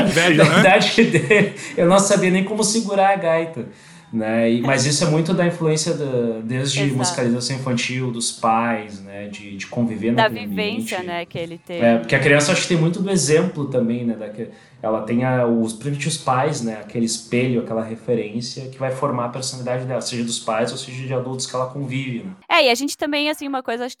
Inveja, na né? idade dele, eu não sabia nem como segurar a gaita. Né? E- mas isso é muito da influência da, desde Exato. musicalização infantil, dos pais, né? De, de conviver Da naquele vivência, ambiente. né, que ele teve. É, porque a criança acho que tem muito do exemplo também, né? daque- ela tem a, os, principalmente os pais, né? Aquele espelho, aquela referência que vai formar a personalidade dela, seja dos pais ou seja de adultos que ela convive, né? É, e a gente também, assim, uma coisa acho que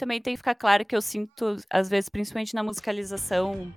também tem que ficar claro que eu sinto, às vezes, principalmente na musicalização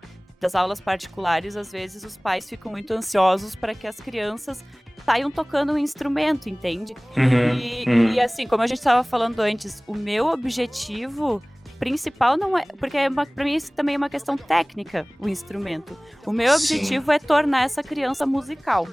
das aulas particulares, às vezes os pais ficam muito ansiosos para que as crianças saiam tocando um instrumento, entende? E, Uhum. e, assim, como a gente estava falando antes, o meu objetivo principal não é. Porque é uma, pra mim isso também é uma questão técnica, o instrumento. O meu Sim. objetivo é tornar essa criança musical.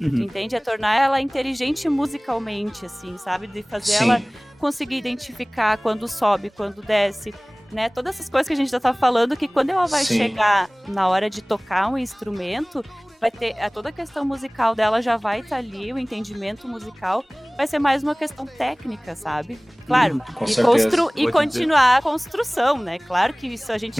Uhum. Entende? É tornar ela inteligente musicalmente, assim, sabe? De fazer Sim. ela conseguir identificar quando sobe, quando desce, né? Todas essas coisas que a gente já tá falando, que quando ela vai Sim. chegar na hora de tocar um instrumento, vai ter a, toda a questão musical dela já vai estar ali, o entendimento musical vai ser mais uma questão técnica, sabe? Claro. Hum, Com e, constru e continuar a construção, né? Claro que isso a gente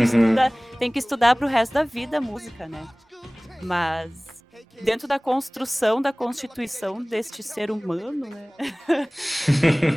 Uhum. estuda, tem que estudar pro resto da vida a música, né? Mas dentro da construção da constituição deste ser humano, né?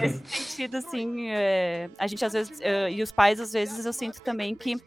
Nesse sentido, assim, é, a gente às vezes, é, e os pais às vezes eu sinto também que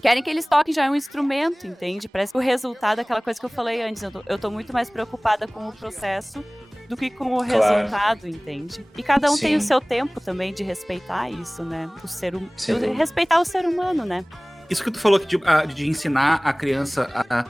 querem que eles toquem já um instrumento, entende? Parece que o resultado é aquela coisa que eu falei antes, eu tô, eu tô muito mais preocupada com o processo do que com o Claro. resultado, entende? E cada um tem Sim. o seu tempo também de respeitar isso, né? O ser hum- Sim. respeitar o ser humano, né? Isso que tu falou aqui de, a- de ensinar a criança a-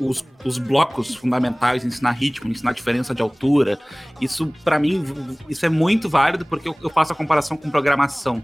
os, os blocos fundamentais, ensinar ritmo, ensinar diferença de altura, isso pra mim isso é muito válido porque eu, eu faço a comparação com programação.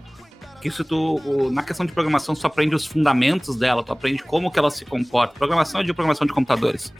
Que isso tu, na questão de programação, tu aprende os fundamentos dela, tu aprende como que ela se comporta. Programação é de programação de computadores.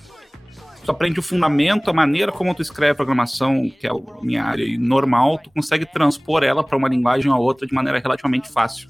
Tu aprende o fundamento, a maneira como tu escreve programação, que é a minha área e normal, tu consegue transpor ela para uma linguagem ou outra de maneira relativamente fácil.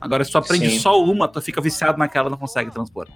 Agora, se tu aprende Sim. só uma, tu fica viciado naquela e não consegue transpor.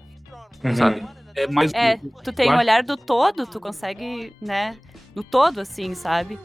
Uhum. Sabe? É mais. É, tu tem o Claro. olhar do todo, tu consegue, né? No todo, assim, sabe?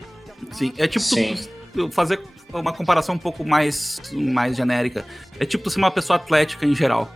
Sim, é tipo Sim. tu fazer uma comparação um pouco mais, mais genérica. É tipo tu ser uma pessoa atlética em geral.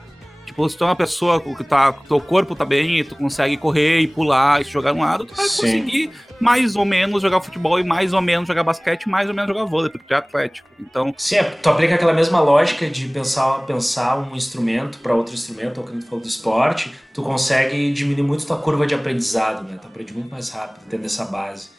Tipo, se tu é uma pessoa que tá. Teu corpo tá bem e tu consegue correr e pular e se jogar no lado, tu vai Sim. conseguir mais ou menos jogar futebol e mais ou menos jogar basquete, mais ou menos jogar vôlei, porque tu é atlético. Então, Sim, é, tu aplica aquela mesma lógica de pensar, pensar um instrumento para outro instrumento, ou que a gente falou do esporte, tu consegue diminuir muito tua curva de aprendizado, né? Tu aprende muito mais rápido tendo essa base.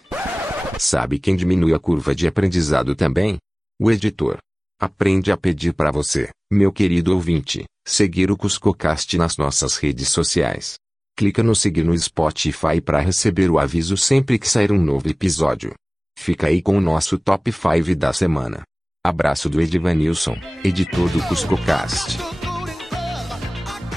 Sabe quem diminui a curva de aprendizado também? O editor. Aprende a pedir para você, meu querido ouvinte, seguir o CuscoCast nas nossas redes sociais. Clica no seguir no Spotify para receber o aviso sempre que sair um novo episódio. Fica aí com o nosso top 5 da semana. Abraço do Edivanilson, editor do CuscoCast.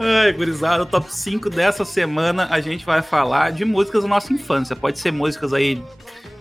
Ai, gurizada, o top 5 dessa semana a gente vai falar de músicas da nossa infância. Pode ser músicas aí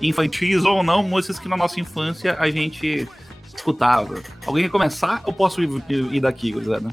infantis ou não, músicas que na nossa infância a gente escutava. Alguém quer começar ou posso ir, ir daqui, gurizada?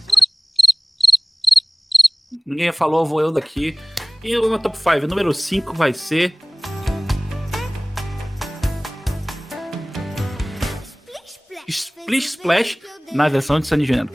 Ninguém falou, vou eu daqui. E o meu top 5, número 5 vai ser. Splish Splash na versão de Sandy Júnior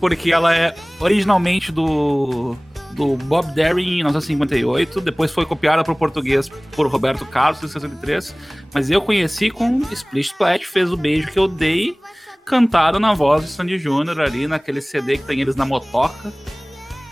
porque ela é originalmente do, do Bob Derry em 1958, depois foi copiada para o português por Roberto Carlos em 63, mas eu conheci com Splish Splash, fez o beijo que eu dei, cantado na voz de Sandy Júnior ali naquele CD que tem eles na motoca,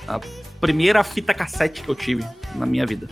a primeira fita cassete que eu tive na minha vida.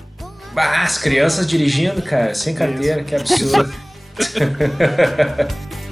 Bah, as crianças dirigindo, cara, sem carteira, que absurdo.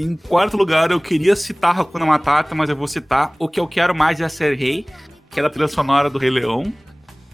Em quarto lugar, eu queria citar Hakuna Matata, mas eu vou citar O Que Eu Quero Mais é Ser Rei, que é da trilha sonora do Rei Leão,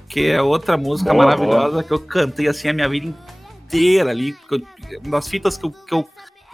que é outra música Boa, maravilhosa que eu cantei assim a minha vida inteira ali. eu- Uma das fitas que eu, que eu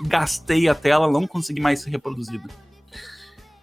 gastei até ela não consegui mais ser reproduzida.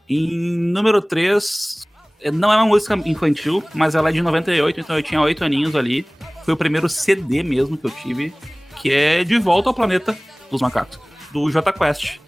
Em número 3, não é uma música infantil, mas ela é de 98, então eu tinha 8 aninhos ali. Foi o primeiro CD mesmo que eu tive, que é De Volta ao Planeta dos Macacos, do J Quest,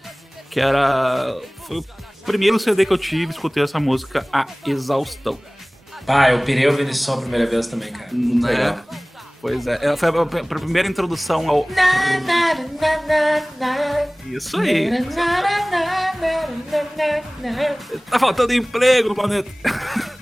que era foi o primeiro CD que eu tive, escutei essa música a exaustão. Ah, eu pirei ouvindo esse som a primeira vez também, cara. Muito Né? legal. Pois é, é, foi a, a primeira introdução ao. Isso aí. Tá faltando emprego no planeta.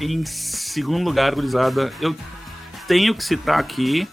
Em segundo lugar, gurizada, eu tenho que citar aqui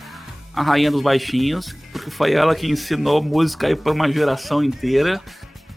a Rainha dos Baixinhos, porque foi ela que ensinou música aí pra uma geração inteira.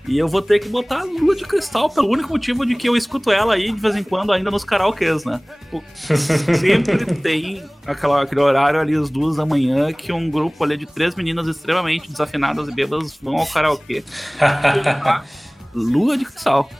E eu vou ter que botar Lua de Cristal pelo único motivo de que eu escuto ela aí de vez em quando ainda nos karaokês, né? Sempre tem aquela, aquele horário ali às duas da manhã que um grupo ali de três meninas extremamente desafinadas e bêbadas vão ao karaokê. Lua de Cristal.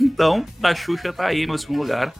então, da Xuxa tá aí, meu segundo lugar.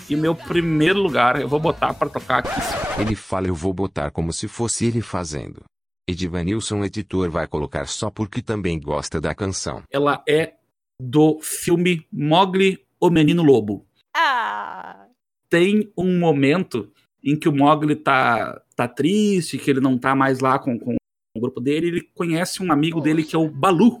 E meu primeiro lugar, eu vou botar pra tocar aqui. Ele fala eu vou botar como se fosse ele fazendo. Edivanilson editor vai colocar só porque também gosta da canção. Ela é do filme Mogli, o Menino Lobo. Ah! Tem um momento em que o Mogli tá, tá triste, que ele não tá mais lá com, com o grupo dele. Ele conhece um amigo dele que é o Balu,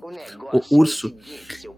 o urso.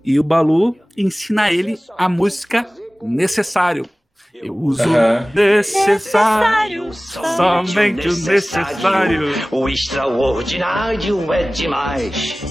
E o Balu ensina ele a música Necessário. Eu uso Aham. necessário, somente o necessário. O extraordinário é demais.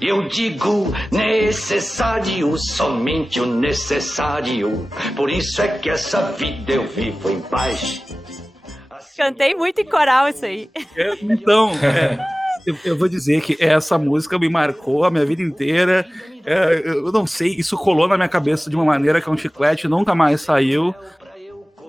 Eu digo necessário, somente o necessário. Por isso é que essa vida eu vivo em paz. Cantei muito em coral isso aí. Então, é, eu, eu vou dizer que essa música me marcou a minha vida inteira. É, eu não sei, isso colou na minha cabeça de uma maneira que é um chiclete, nunca mais saiu.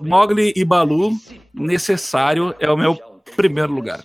Mogli e Balu, necessário, é o meu primeiro lugar.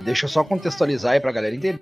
Deixa eu só contextualizar aí pra galera entender.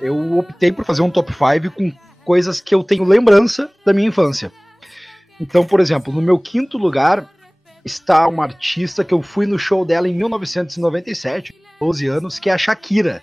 Eu optei por fazer um top 5 com coisas que eu tenho lembrança da minha infância. Então, por exemplo, no meu quinto lugar está uma artista que eu fui no show dela em 1997, 12 anos, que é a Shakira.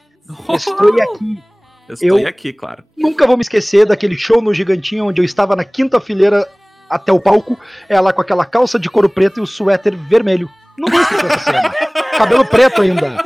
Estou aqui. Estou Eu- aqui, claro. Nunca vou me esquecer daquele show no Gigantinho, onde eu estava na quinta fileira até o palco, ela com aquela calça de couro preto e o suéter vermelho. Não vou esquecer essa cena. Cabelo preto ainda.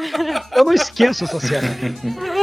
Eu não esqueço essa cena.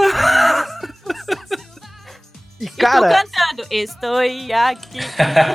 E e cara, cantando, estou aqui.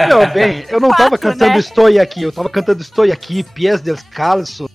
meu bem, eu não tava Fato, cantando né? Estou aqui, eu tava cantando Estou aqui, Pies descalço.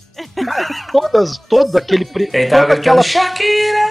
Cara, todas, todo aquele. Ele tava aquela, Shakira!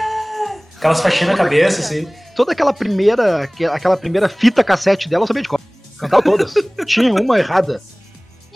Aquelas faixinhas na cabeça, assim. toda aquela primeira. aque- Aquela primeira fita cassete dela, eu sabia de qual. Cantava todas. Tinha uma errada.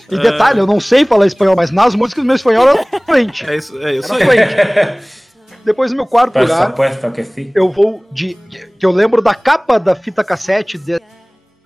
E detalhe, eu não sei falar espanhol, mas nas músicas meu espanhol era fluente. É isso, é isso Era aí. fluente. Depois no meu quarto Por lugar, supuesto que sim. eu vou de. Que eu lembro da capa da fita cassete de-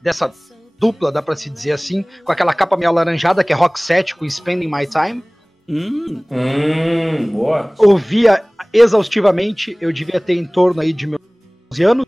dessa dupla, dá pra se dizer assim, com aquela capa meio alaranjada, que é Rock 7 com Spending My Time. Hum, Hum, boa. Ouvia exaustivamente, eu devia ter em torno aí de meus 11 anos.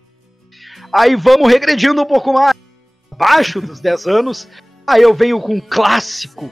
Aí vamos regredindo um pouco mais, abaixo dos 10 anos. Aí eu venho com um clássico.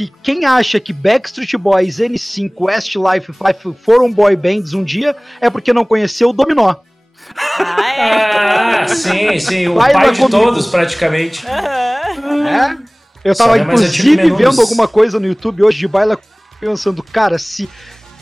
Que quem acha que Backstreet Boys, N5, Westlife, Five foram boy bands um dia, é porque não conheceu o Dominó. Ah, é. Ah, sim, sim. O Vai pai de comigo. todos, praticamente. Aham. né? Eu tava, é inclusive, vendo alguma coisa no YouTube hoje de baila pensando, cara, se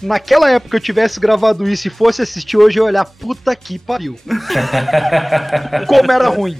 naquela época eu tivesse gravado isso e fosse assistir hoje, eu ia olhar, puta que pariu. Como era ruim.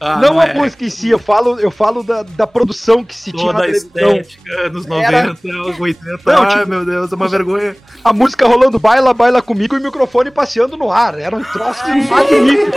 Ah, não a é. música em si, eu falo, eu falo da, da produção que se tinha na Toda a televisão. estética, anos Era- 90, anos 80. Não, Ai, tipo, meu Deus, é uma vergonha. A música rolando baila, baila comigo e o microfone passeando no ar. Era um troço magnífico.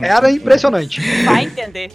Era impressionante. Vai entender.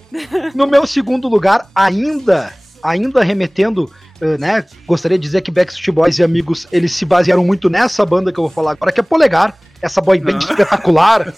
No meu segundo lugar, ainda, ainda remetendo, eh, né? Gostaria de dizer que Backstreet Boys e amigos, eles se basearam muito nessa banda que eu vou falar agora, que é Polegar, essa boy band Ah. espetacular,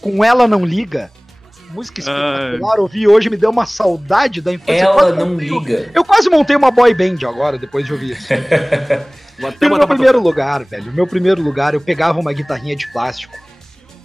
com Ela Não Liga. Música espetacular, ouvi hoje, me deu uma saudade da infância. Eu Ela quase não montei- liga. Eu quase montei uma boy band agora, depois de ouvir isso. E no meu primeiro lugar, velho, no meu primeiro lugar, eu pegava uma guitarrinha de plástico.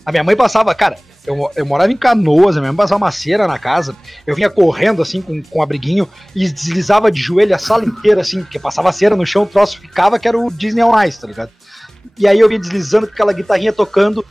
A minha mãe passava, cara, eu, eu morava em Canoas, a minha mãe passava uma cera na casa, eu vinha correndo assim com, com um abriguinho e deslizava de joelho a sala inteira, assim, porque passava cera no chão, o troço ficava que era o Disney on Ice, tá ligado? E aí eu vinha deslizando com aquela guitarrinha tocando,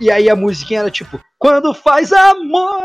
e aí a musiquinha era tipo, quando faz amor,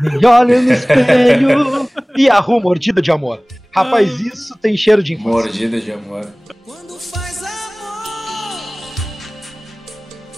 me olha no espelho e a rua mordida de amor. Rapaz, isso tem cheiro de infância. Mordida de amor. Quando faz amor,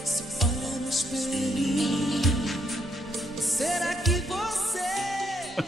se olha no espelho. Será que você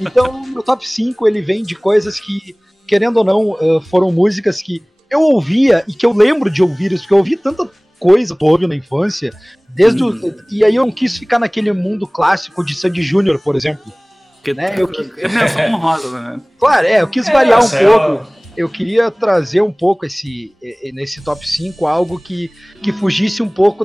Então, meu top 5 ele vem de coisas que, querendo ou não, eh, foram músicas que eu ouvia e que eu lembro de ouvir isso, porque eu ouvi tanta coisa que eu ouvi na infância, desde o, e aí eu não quis ficar naquele mundo clássico de Sandy Júnior, por exemplo. Porque Né, eu que- é menção honrosa, né? Claro, é, eu quis variar um é pouco. Eu queria trazer um pouco esse nesse top 5 algo que, que fugisse um pouco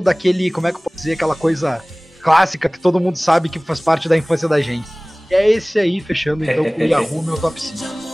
daquele, como é que eu posso dizer, aquela coisa clássica que todo mundo sabe que faz parte da infância da gente. E é esse aí, fechando então com o Yahoo, meu top 5.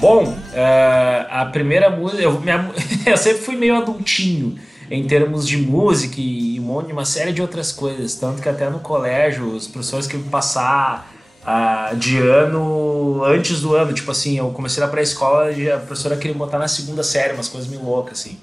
Bom, é, a primeira música. Eu, minha eu sempre fui meio adultinho em termos de música e um monte, uma série de outras coisas. Tanto que até no colégio, os professores queriam me passar ah, de ano antes do ano. Tipo assim, eu comecei na pré-escola e a professora queria me botar na segunda série, umas coisas meio loucas, assim.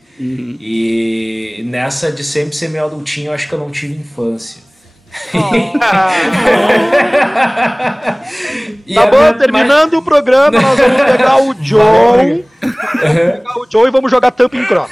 E nessa de sempre ser meio adultinho, eu acho que eu não tive infância. Tá a bom, terminando o programa, nós vamos pegar o John pegar o Joe e vamos jogar Tamping Cross.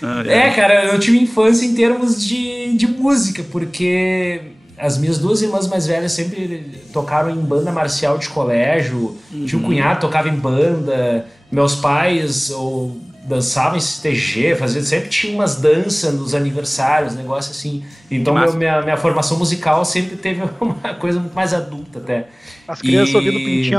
Ah, É, cara, eu tive infância em termos de, de música, porque as minhas duas irmãs mais velhas sempre tocaram em banda marcial de colégio, tinha um cunhado que tocava em banda, meus pais ou dançavam em CTG, fazia, sempre tinha umas danças nos aniversários, negócio assim. Então meu- minha, minha formação musical sempre teve uma coisa muito mais adulta até. As crianças E- ouvindo pintinho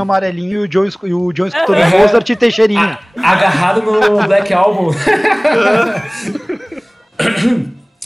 amarelinho e o John, e o John escutando Aham. Mozart e Teixeirinha. agarrado no Black Album.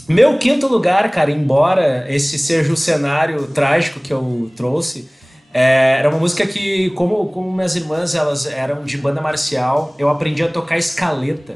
Meu quinto lugar, cara, embora esse seja o cenário trágico que eu trouxe, é, era uma música que, como, como minhas irmãs elas eram de banda marcial, eu aprendi a tocar escaleta.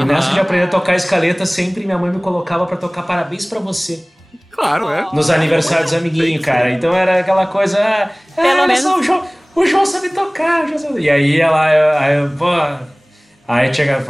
E nessa de aprender a tocar escaleta, sempre minha mãe me colocava pra tocar Parabéns pra você. Claro, é. Nos aniversários dos amiguinhos, cara. Então era aquela coisa. Ah, Pelo olha menos- só, o João, o João sabe tocar. o João sabe- E aí ela. Aí, pô. Aí chega.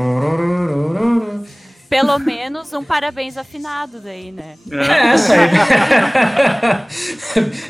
Pelo menos um parabéns afinado daí, né? É essa aí.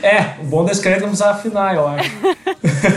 é, o bom da escaleta é não precisar afinar, eu acho.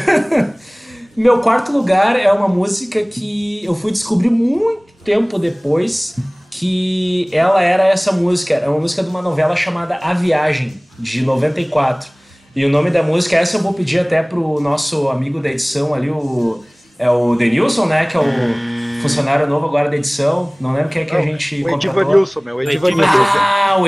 Meu quarto lugar é uma música que eu fui descobrir muito tempo depois que ela era essa música. É uma música de uma novela chamada A Viagem, de 94. E o nome da música, essa eu vou pedir até pro nosso amigo da edição ali, o, é o Denilson, né? Que é o funcionário novo agora da edição. Não lembro quem é que a gente O. Edivanilson, meu. O Edivanilson. Ah, o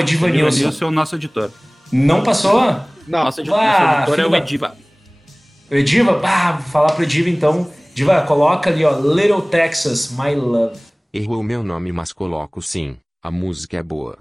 Edivanilson. Edilson é o nosso editor. Não passou? Não, Nosso, edi- Ah, nosso editor é o Ediva. O Ediva? Bah, vou falar pro Ediva então. Ediva, coloca ali, ó, Little Texas, My Love. Errou meu nome, mas coloco sim. A música é boa.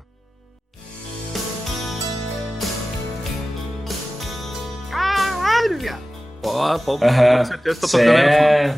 Caralho, viado. Ó, pô, Aham. com certeza tô tocando é...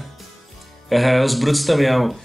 Aham, os brutos também amam.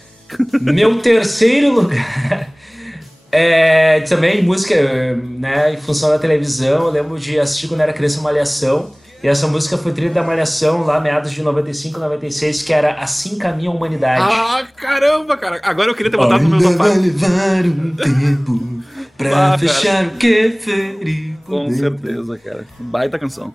Meu terceiro lugar é também música, né, em função da televisão. Eu lembro de assistir quando era criança Malhação. E essa música foi trilha da Malhação lá, meados de 95, 96, que era Assim Caminha a Humanidade. Ah, caramba, cara. Agora eu queria ter botado no meu Ainda sofá. vai levar um tempo pra Ah, cara. fechar o que feriu. Com certeza, cara. Baita canção.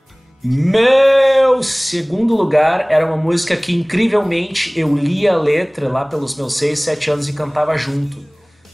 Meu segundo lugar era uma música que incrivelmente eu lia a letra lá pelos meus 6, 7 anos e cantava junto.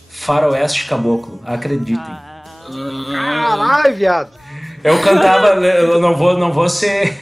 Faroeste Caboclo, acreditem. Caralho, viado. Eu cantava, eu não vou, não vou ser.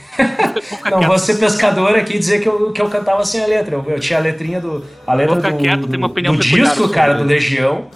não vou ser pescador aqui e dizer que eu, que eu cantava sem a letra. Eu, eu tinha a letrinha do. A letra Boca do, quieto, tem uma opinião do peculiar disco, cara, do Legião.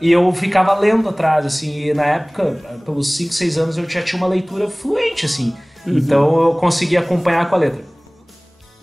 E eu ficava lendo atrás, assim, e na época, pelos 5, 6 anos, eu já tinha uma leitura fluente, assim. Uhum. Então eu conseguia acompanhar com a letra.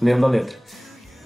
Lendo a letra.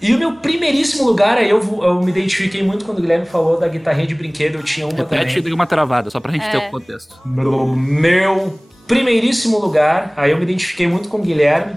E o meu primeiríssimo lugar, aí eu, vou- eu me identifiquei muito quando o Guilherme falou da guitarrinha de brinquedo, eu tinha uma Repete também. deu uma travada, só pra gente ter É. o contexto. Meu, meu primeiríssimo lugar, aí eu me identifiquei muito com o Guilherme,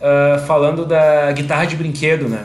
ah, falando da guitarra de brinquedo, né?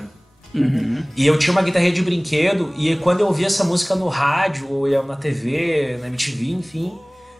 E eu tinha uma guitarrinha de brinquedo, e quando eu ouvia essa música no rádio, ou na TV, na MTV, enfim,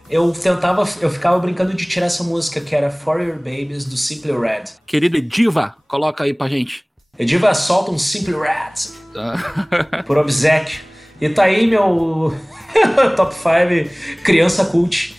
eu tentava, eu ficava brincando de tirar essa música, que era For Your Babies, do Simply Red. Querido Ediva, coloca aí pra gente. Ediva solta um Simply Red Tá. por obsequio. E tá aí meu top 5 criança cult.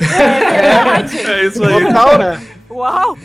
É isso aí. Total, né? Uau!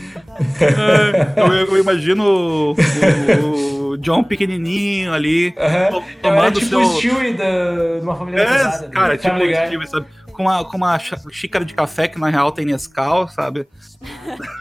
eu, eu imagino o, o- o John pequenininho ali, era tomando tipo seu... o Stewie da, de uma família É, pesada. cara, né? tipo o. Steve, sabe? Com uma, com uma xícara de café que na real tem Nescau, sabe?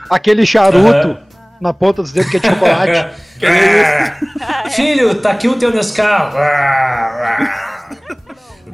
Aquele charuto na ponta dos dedos que é de chocolate. Que é isso? Filho, tá aqui o teu Nescau. Ah, ah.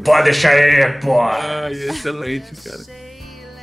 Pode deixar aí, pô. Ai, excelente, cara.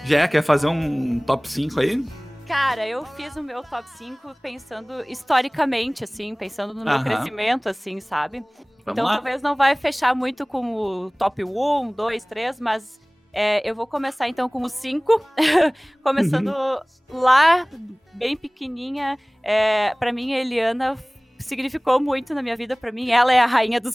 Já quer fazer um top 5 aí? Cara, eu fiz o meu top 5 pensando historicamente, assim, pensando no meu Aham. crescimento, assim, sabe? Vamos então lá. talvez não vai fechar muito com o top 1, 2, 3, mas é, eu vou começar então com o 5. Começando Uhum. lá, bem pequenininha. É, para mim, a Eliana significou muito na minha vida. Pra mim, ela é a rainha dos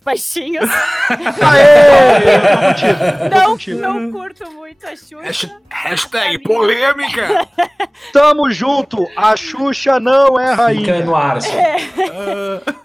baixinhos. Aê! Não, contigo. não curto muito a Xuxa. Hasht- Hashtag polêmica! Tamo junto. A Xuxa não é Fica rainha. no ar. assim.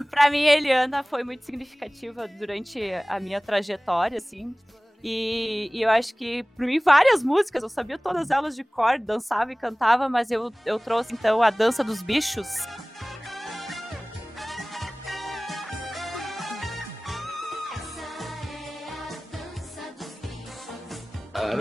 Pra mim, a Eliana foi muito significativa durante a minha trajetória, assim. E, e, eu acho que, para mim, várias músicas, eu sabia todas elas de cor, dançava e cantava, mas eu, eu trouxe então a Dança dos Bichos.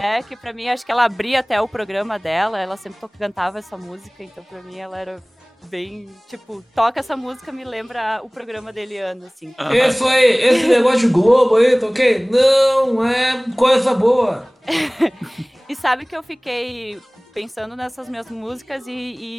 É, que para mim acho que ela abria até o programa dela, ela sempre cantava essa música, então para mim ela era bem, tipo, toca essa música, me lembra o programa da Eliana, assim. Esse foi esse negócio de Globo aí, tá ok? Não é coisa boa. E sabe que eu fiquei pensando nessas minhas músicas e,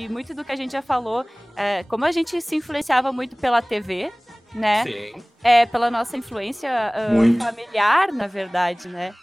e muito do que a gente já falou, é, como a gente se influenciava muito pela TV, né? Sim. É, pela nossa influência ah, Muito. familiar, na verdade, né?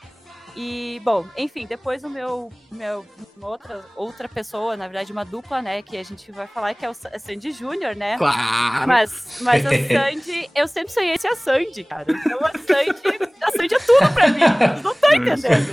E, bom, enfim, depois o meu, meu uma outra, outra pessoa, na verdade, uma dupla, né, que a gente vai falar, que é o Sa- Sandy Júnior, né? Claro. Mas, mas a Sandy, eu sempre sonhei ser a Sandy, cara. Então a Sandy, a Sandy é tudo pra mim. Não estão entendendo.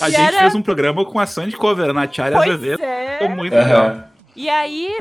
A E gente era- fez um programa com a Sandy Cover na Tiara Pois Azevedo. é. Ficou muito legal. Aham. E aí,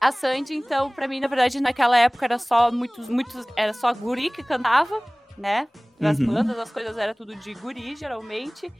a Sandy, então, pra mim, na verdade, naquela época era só muitos, muitos, era só guri que cantava, né? Nas Uhum. bandas, as coisas era tudo de guri, geralmente.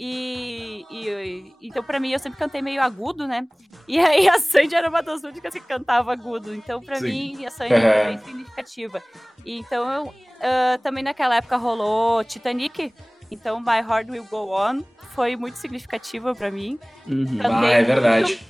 E, e- então, pra mim, eu sempre cantei meio agudo, né? E aí a Sandy era uma das únicas que cantava agudo. Então, pra Sim. mim, a Sandy é bem significativa. E, então, eu, ah, também naquela época rolou Titanic. Então, My Heart Will Go On foi muito significativa pra mim. Uhum. Ah, é verdade.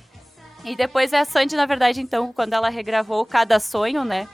E depois é a Sandy, na verdade, então, quando ela regravou Cada Sonho, né?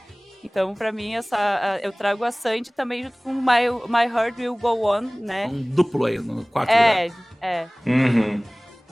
Então, pra mim, essa, a- eu trago a Sandy também junto com My, My Heart Will Go On, né? Um duplo aí, no quarto lugar. É, é. Uhum.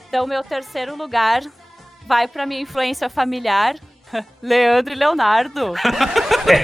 Então, meu terceiro lugar vai pra minha influência familiar, Leandro e Leonardo.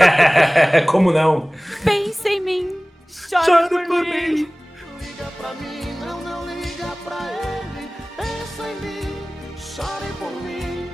Como não? Pensa em mim, chore, Chore por, por mim. mim. Liga pra mim, não, não liga pra ele. Pensa em mim, chore por mim.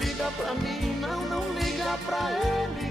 Liga pra mim, não, não liga pra ele.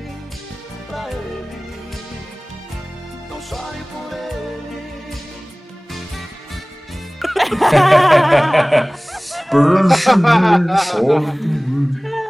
Pra ele, não chore por ele.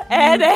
É, né?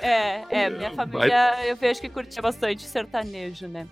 É, é, minha família eu vejo que curtia bastante sertanejo, né?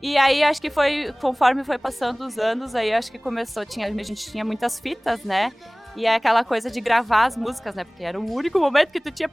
E aí acho que foi, conforme foi passando os anos, aí acho que começou, tinha, a gente tinha muitas fitas, né? E é aquela coisa de gravar as músicas, né? Porque era o único momento que tu tinha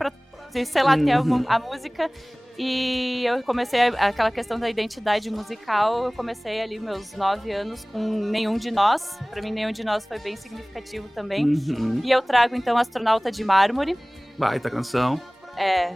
pra, sei lá, ter a, mu- a música. E eu comecei a- aquela questão da identidade musical, eu comecei ali meus nove anos com Nenhum de Nós. Pra mim, Nenhum de Nós foi bem significativo também. Uhum. E eu trago, então, Astronauta de Mármore. Baita canção. É.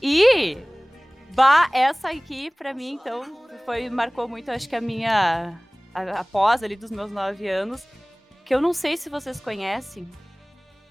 E bah, essa aqui pra mim então foi marcou muito acho que a minha a, a pós ali dos meus nove anos que eu não sei se vocês conhecem,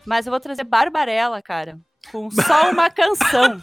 mas eu vou trazer Barbarella, cara, com só uma canção.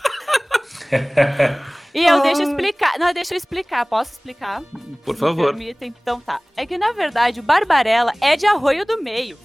E eu deixo eu explicar, não, deixa eu explicar, posso explicar? Por Me favor. permitem? Então tá. É que na verdade o Barbarella é de Arroio do Meio.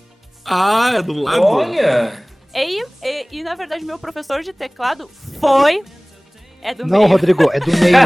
Ah, é do lado. Olha! E, e, e, na verdade meu professor de teclado foi é do Não, meio. Rodrigo, é do meio.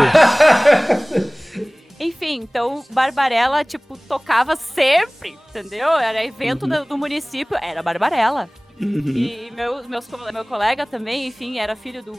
Enfim, então Barbarella, tipo, tocava sempre, entendeu? Era evento do, do município, era Barbarella. Uhum. E meu, meus, meu colega também, enfim, era filho do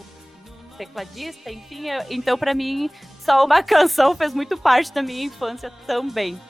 tecladista, enfim. eu- então, pra mim, só uma canção fez muito parte da minha infância também.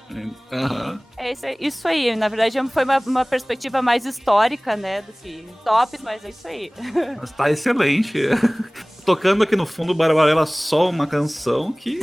Aham. É isso aí, isso aí. na verdade foi uma, uma perspectiva mais histórica, né, do que tops, mas é isso aí. Mas tá excelente. Tocando aqui no fundo, Barbarella só uma canção que.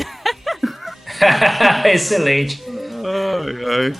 Excelente. Ai, ai.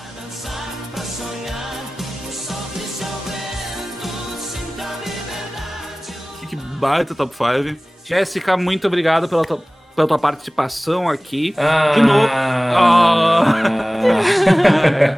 Baita top 5. Jéssica, muito obrigado pela tua, pela tua participação aqui. Ah, De novo. Ah.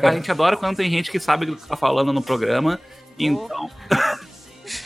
a gente adora quando tem gente que sabe do que tá falando no programa. Então.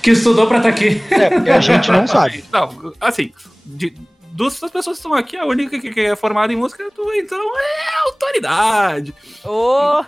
Que estudou pra estar aqui. É, porque a gente não sabe. Não, assim, de, duas das pessoas que estão aqui, a única que, que é formada em música é tu, então é autoridade. Ô,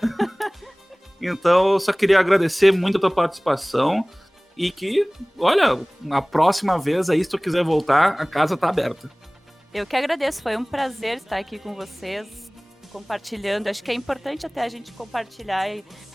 Então, eu só queria agradecer muito a tua participação e que, olha, na próxima vez aí, se tu quiser voltar, a casa tá aberta. Eu que agradeço, foi um prazer estar aqui com vocês, compartilhando. Acho que é importante até a gente compartilhar.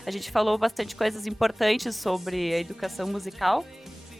A gente falou bastante coisas importantes sobre a educação musical,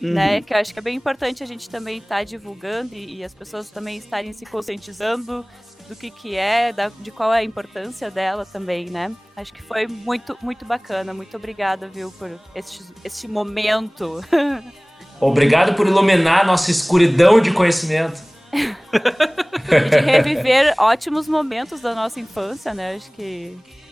né? Que eu acho que é bem importante a gente também estar divulgando e, e as pessoas também estarem se conscientizando do que que é, da- de qual é a importância dela também, né? Acho que foi muito, muito bacana. Muito obrigada, viu, por este, este momento. Obrigado por iluminar nossa escuridão de conhecimento. e de reviver ótimos momentos da nossa infância, né? Acho que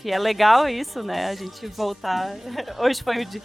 que é legal isso, né? A gente voltar. Hoje foi o dia.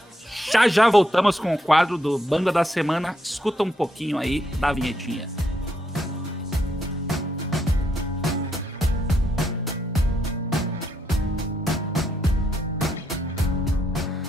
Já já voltamos com o quadro do Banda da Semana. Escuta um pouquinho aí da vinhetinha.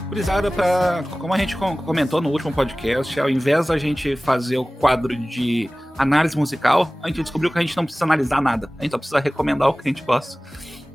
Gurizada, pra, como a gente com- comentou no último podcast, ao invés da gente fazer o quadro de análise musical, a gente descobriu que a gente não precisa analisar nada. A gente só precisa recomendar o que a gente gosta.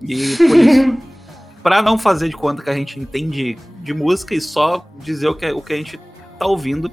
E por isso, pra não fazer de conta que a gente entende de música e só dizer o que, o que a gente tá ouvindo,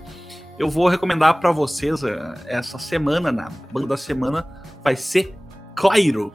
eu vou recomendar pra vocês eh, essa semana, na banda da semana, vai ser Clairo.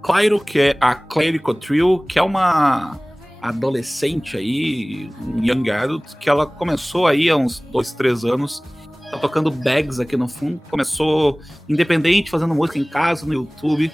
Clairo, que é a Clerical Trio, que é uma adolescente aí, um young adult, que ela começou aí há uns dois, três anos, tá tocando bags aqui no fundo, começou independente, fazendo música em casa, no YouTube,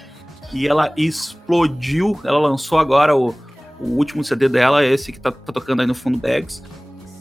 e ela explodiu, ela lançou agora o, o último CD dela, esse que tá, tá tocando aí no fundo bags,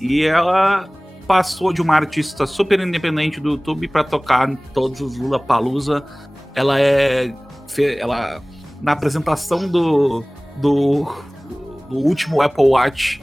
e ela passou de uma artista super independente do YouTube para tocar em todos os Lula Palusa. Ela é. Ela. Na apresentação do. do. Do último Apple Watch,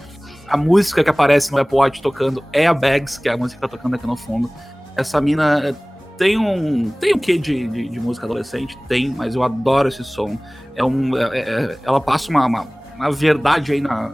a música que aparece no Apple Watch tocando é a Bags, que é a música que tá tocando aqui no fundo. Essa mina tem um. Tem o quê de, de, de música adolescente? Tem, mas eu adoro esse som. É um. é- é- ela passa uma, uma, uma verdade aí na,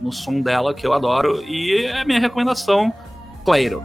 no som dela que eu adoro. E é a minha recomendação. Clairo.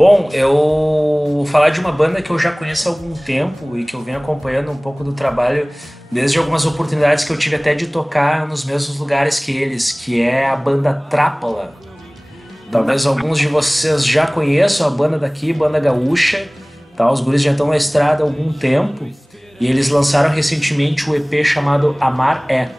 Bom, eu vou falar de uma banda que eu já conheço há algum tempo e que eu venho acompanhando um pouco do trabalho desde algumas oportunidades que eu tive até de tocar nos mesmos lugares que eles, que é a banda Trápala. Talvez alguns de vocês já conheçam a banda daqui, banda gaúcha. Tá? Os guris já estão na estrada há algum tempo e eles lançaram recentemente o EP chamado Amar É.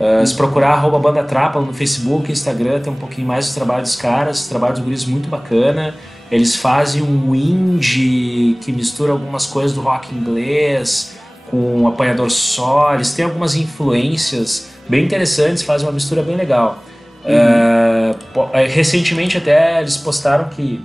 Uh, se procurar arroba Banda Trápala no Facebook, Instagram, tem um pouquinho mais do trabalho dos caras, trabalho dos guris muito bacana. Eles fazem um indie que mistura algumas coisas do rock inglês com um apanhador só. Eles têm algumas influências bem interessantes, fazem uma mistura bem legal. Uh, po- eh, recentemente até eles postaram que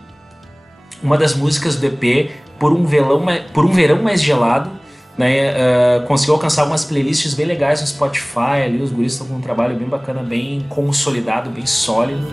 uma das músicas do EP, Por um, velão, por um Verão Mais Gelado, né, uh, conseguiu alcançar algumas playlists bem legais no Spotify. Ali, os guris estão com um trabalho bem bacana, bem consolidado, bem sólido.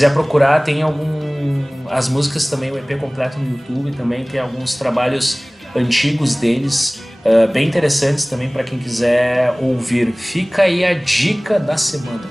Quiser procurar, tem algum. As músicas também, o EP completo no YouTube também, tem alguns trabalhos antigos deles, eh, bem interessantes também para quem quiser ouvir. Fica aí a dica da semana.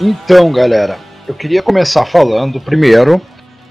Então, galera, eu queria começar falando primeiro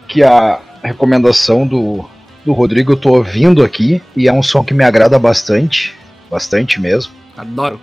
que a recomendação do, do Rodrigo eu tô ouvindo aqui e é um som que me agrada bastante, bastante mesmo. Adoro.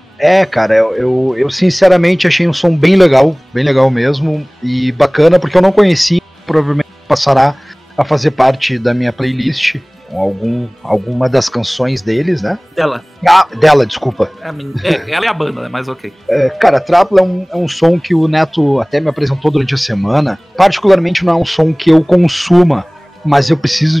É, cara, eu, eu, eu sinceramente achei um som bem legal, bem legal mesmo e bacana porque eu não conhecia, provavelmente passará a fazer parte da minha playlist algum, alguma das canções deles, né? Dela. Ah, dela, desculpa. É, é, ela é a banda, né? Mas ok. É, cara, Trápula é um, é um som que o Neto até me apresentou durante a semana. Particularmente não é um som que eu consuma, mas eu preciso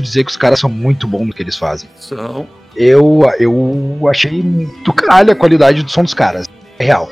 dizer que os caras são muito bons no que eles fazem. São. Eu, eu achei do caralho a qualidade do som dos caras. É real.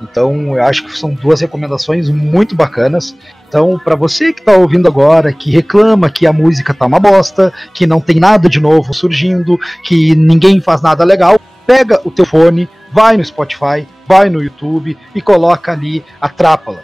Então eu acho que são duas recomendações muito bacanas. Então, pra você que tá ouvindo agora, que reclama que a música tá uma bosta, que não tem nada de novo surgindo, que ninguém faz nada legal, pega o teu fone, vai no Spotify, vai no YouTube e coloca ali a Trápala.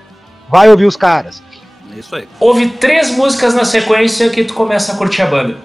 Vai ouvir os caras. É isso aí. Ouve três músicas na sequência que tu começa a curtir a banda.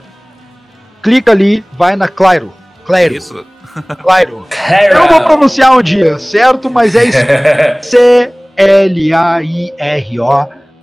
Clica ali, vai na Clairo. Clairo. Isso. Clairo. Eu não vou pronunciar um dia, certo? Mas é isso. C-L-A-I-R-O.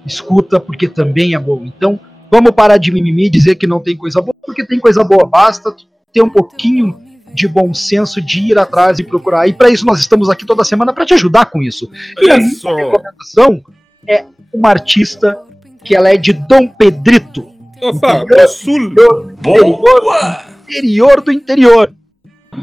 Escuta, porque também é bom. Então, vamos parar de mimimi e dizer que não tem coisa boa, porque tem coisa boa. Basta ter um pouquinho de bom senso de ir atrás e procurar. E para isso nós estamos aqui toda semana para te ajudar com isso. E a minha recomendação é uma artista que ela é de Dom Pedrito. Opa, é sul. Boa! Interior do interior.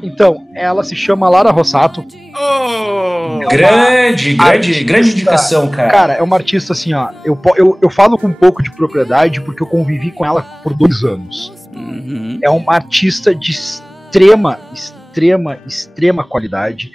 Então, ela se chama Lara Rossato. Oh! Grande, grande, artista- grande indicação, cara. Cara, é uma artista assim, ó. Eu, eu, eu falo com um pouco de propriedade porque eu convivi com ela por dois anos. Uhum. É uma artista de extrema, extrema, extrema qualidade,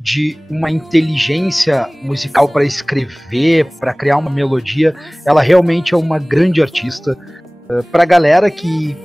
de uma inteligência musical para escrever, para criar uma melodia. Ela realmente é uma grande artista. Uh, pra galera que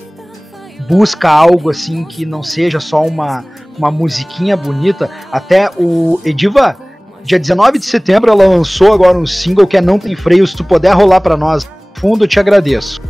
busca algo assim que não seja só uma, uma musiquinha bonita, até o Ediva, dia 19 de setembro, ela lançou agora um single que é Não Tem Freio. Se tu puder rolar pra nós, fundo, eu te agradeço.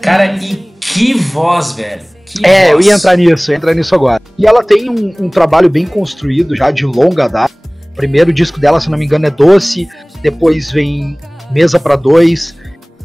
Cara, e que voz, velho. Que É, eu voz. ia entrar nisso, eu ia entrar nisso agora. E ela tem um, um trabalho bem construído já de longa data. O primeiro disco dela, se não me engano, é Doce, depois vem Mesa pra Dois,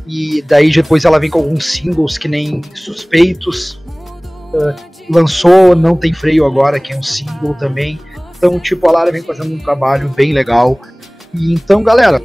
e daí depois ela vem com alguns singles que nem Suspeitos. Ah, lançou Não Tem Freio agora, que é um single também. Então, tipo, a Lara vem fazendo um trabalho bem legal. E então, galera,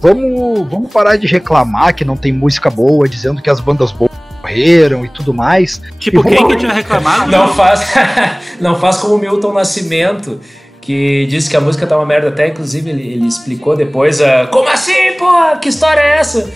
vamos, vamos parar de reclamar que não tem música boa, dizendo que as bandas boas morreram e tudo mais. Tipo, quem que tinha reclamado? Não faz, não faz como o Milton Nascimento, que disse que a música tá uma merda. Até, inclusive, ele, ele explicou depois, ah, como assim, pô? Que história é essa?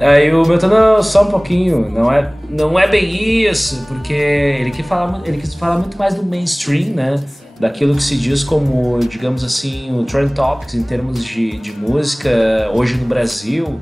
Aí o Milton, não, só um pouquinho, não é, não é bem isso, porque ele quis, falar, ele quis falar muito mais do mainstream, né? Daquilo que se diz como, digamos assim, o trend topics em termos de, de música hoje no Brasil.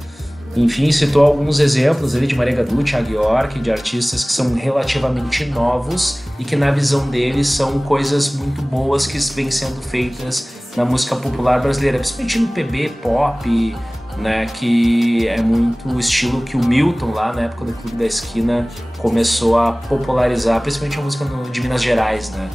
Enfim, citou alguns exemplos ali de Maria Gadu, Thiago York, de artistas que são relativamente novos e que na visão deles são coisas muito boas que vêm sendo feitas na música popular brasileira, principalmente no PB, pop, né, que é muito o estilo que o Milton lá na época do Clube da Esquina começou a popularizar, principalmente a música de Minas Gerais, né?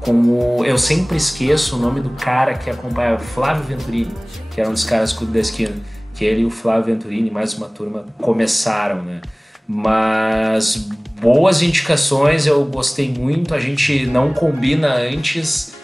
Com o, eu sempre esqueço o nome do cara que acompanhava, Flávio Venturini, que era um dos caras do Clube da Esquina que ele e o Flávio Venturini, mais uma turma, começaram, né? Mas boas indicações, eu gostei muito. A gente não combina antes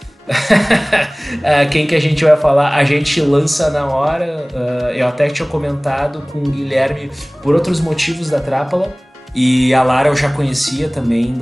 ah, quem que a gente vai falar. A gente lança na hora. ah, eu até tinha comentado com o Guilherme por outros motivos da Trápala. E a Lara eu já conhecia também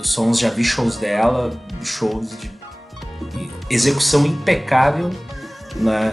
os sons, já vi shows dela, shows de execução impecável. Né?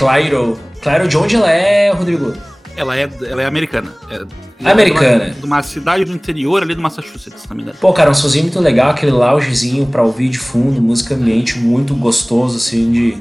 Clairo. Clairo, de onde ela é, Rodrigo? Ela é, ela é americana. É, Americana. De uma, de uma cidade do interior ali do Massachusetts, me engano. Pô, cara, um sonzinho muito legal, aquele loungezinho pra ouvir de fundo, música ambiente muito gostoso, assim, de.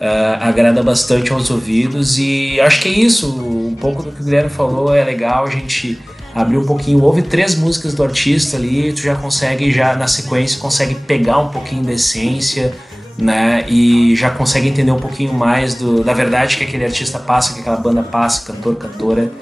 ah, agrada bastante aos ouvidos e acho que é isso. Um pouco do que o Guilherme falou é legal a gente abrir um pouquinho. Ouve três músicas do artista ali, tu já consegue, já na sequência, consegue pegar um pouquinho da essência, né? E já consegue entender um pouquinho mais do, da verdade que aquele artista passa, que aquela banda passa, cantor, cantora.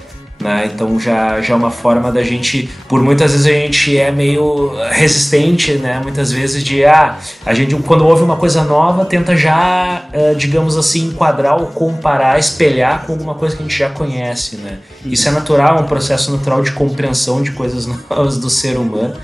Né? Então já, já é uma forma da gente, por muitas vezes a gente é meio resistente, né? Muitas vezes de ah, a gente quando ouve uma coisa nova tenta já, eh, digamos assim, enquadrar ou comparar, espelhar com alguma coisa que a gente já conhece, né? Isso é natural, é um processo natural de compreensão de coisas novas do ser humano.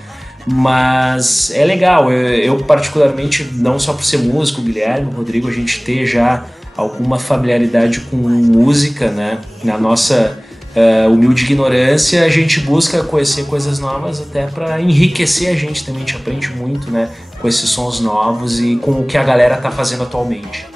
Mas é legal, eu, eu particularmente, não só por ser músico, Guilherme, Rodrigo, a gente ter já alguma familiaridade com música, né? Na nossa eh, humilde ignorância, a gente busca conhecer coisas novas até para enriquecer a gente também. A gente aprende muito, né? Com esses sons novos e com o que a galera tá fazendo atualmente.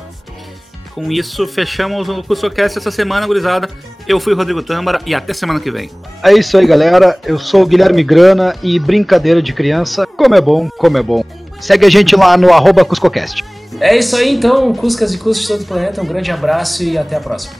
Com isso, fechamos o CuscoCast essa semana, gurizada. Eu fui Rodrigo Tâmara e até semana que vem. É isso aí, galera. Eu sou o Guilherme Grana e brincadeira de criança, como é bom, como é bom. Segue a gente lá no arroba CuscoCast. É isso aí então, Cuscas e Cuscos de todo o planeta. Um grande abraço e até a próxima.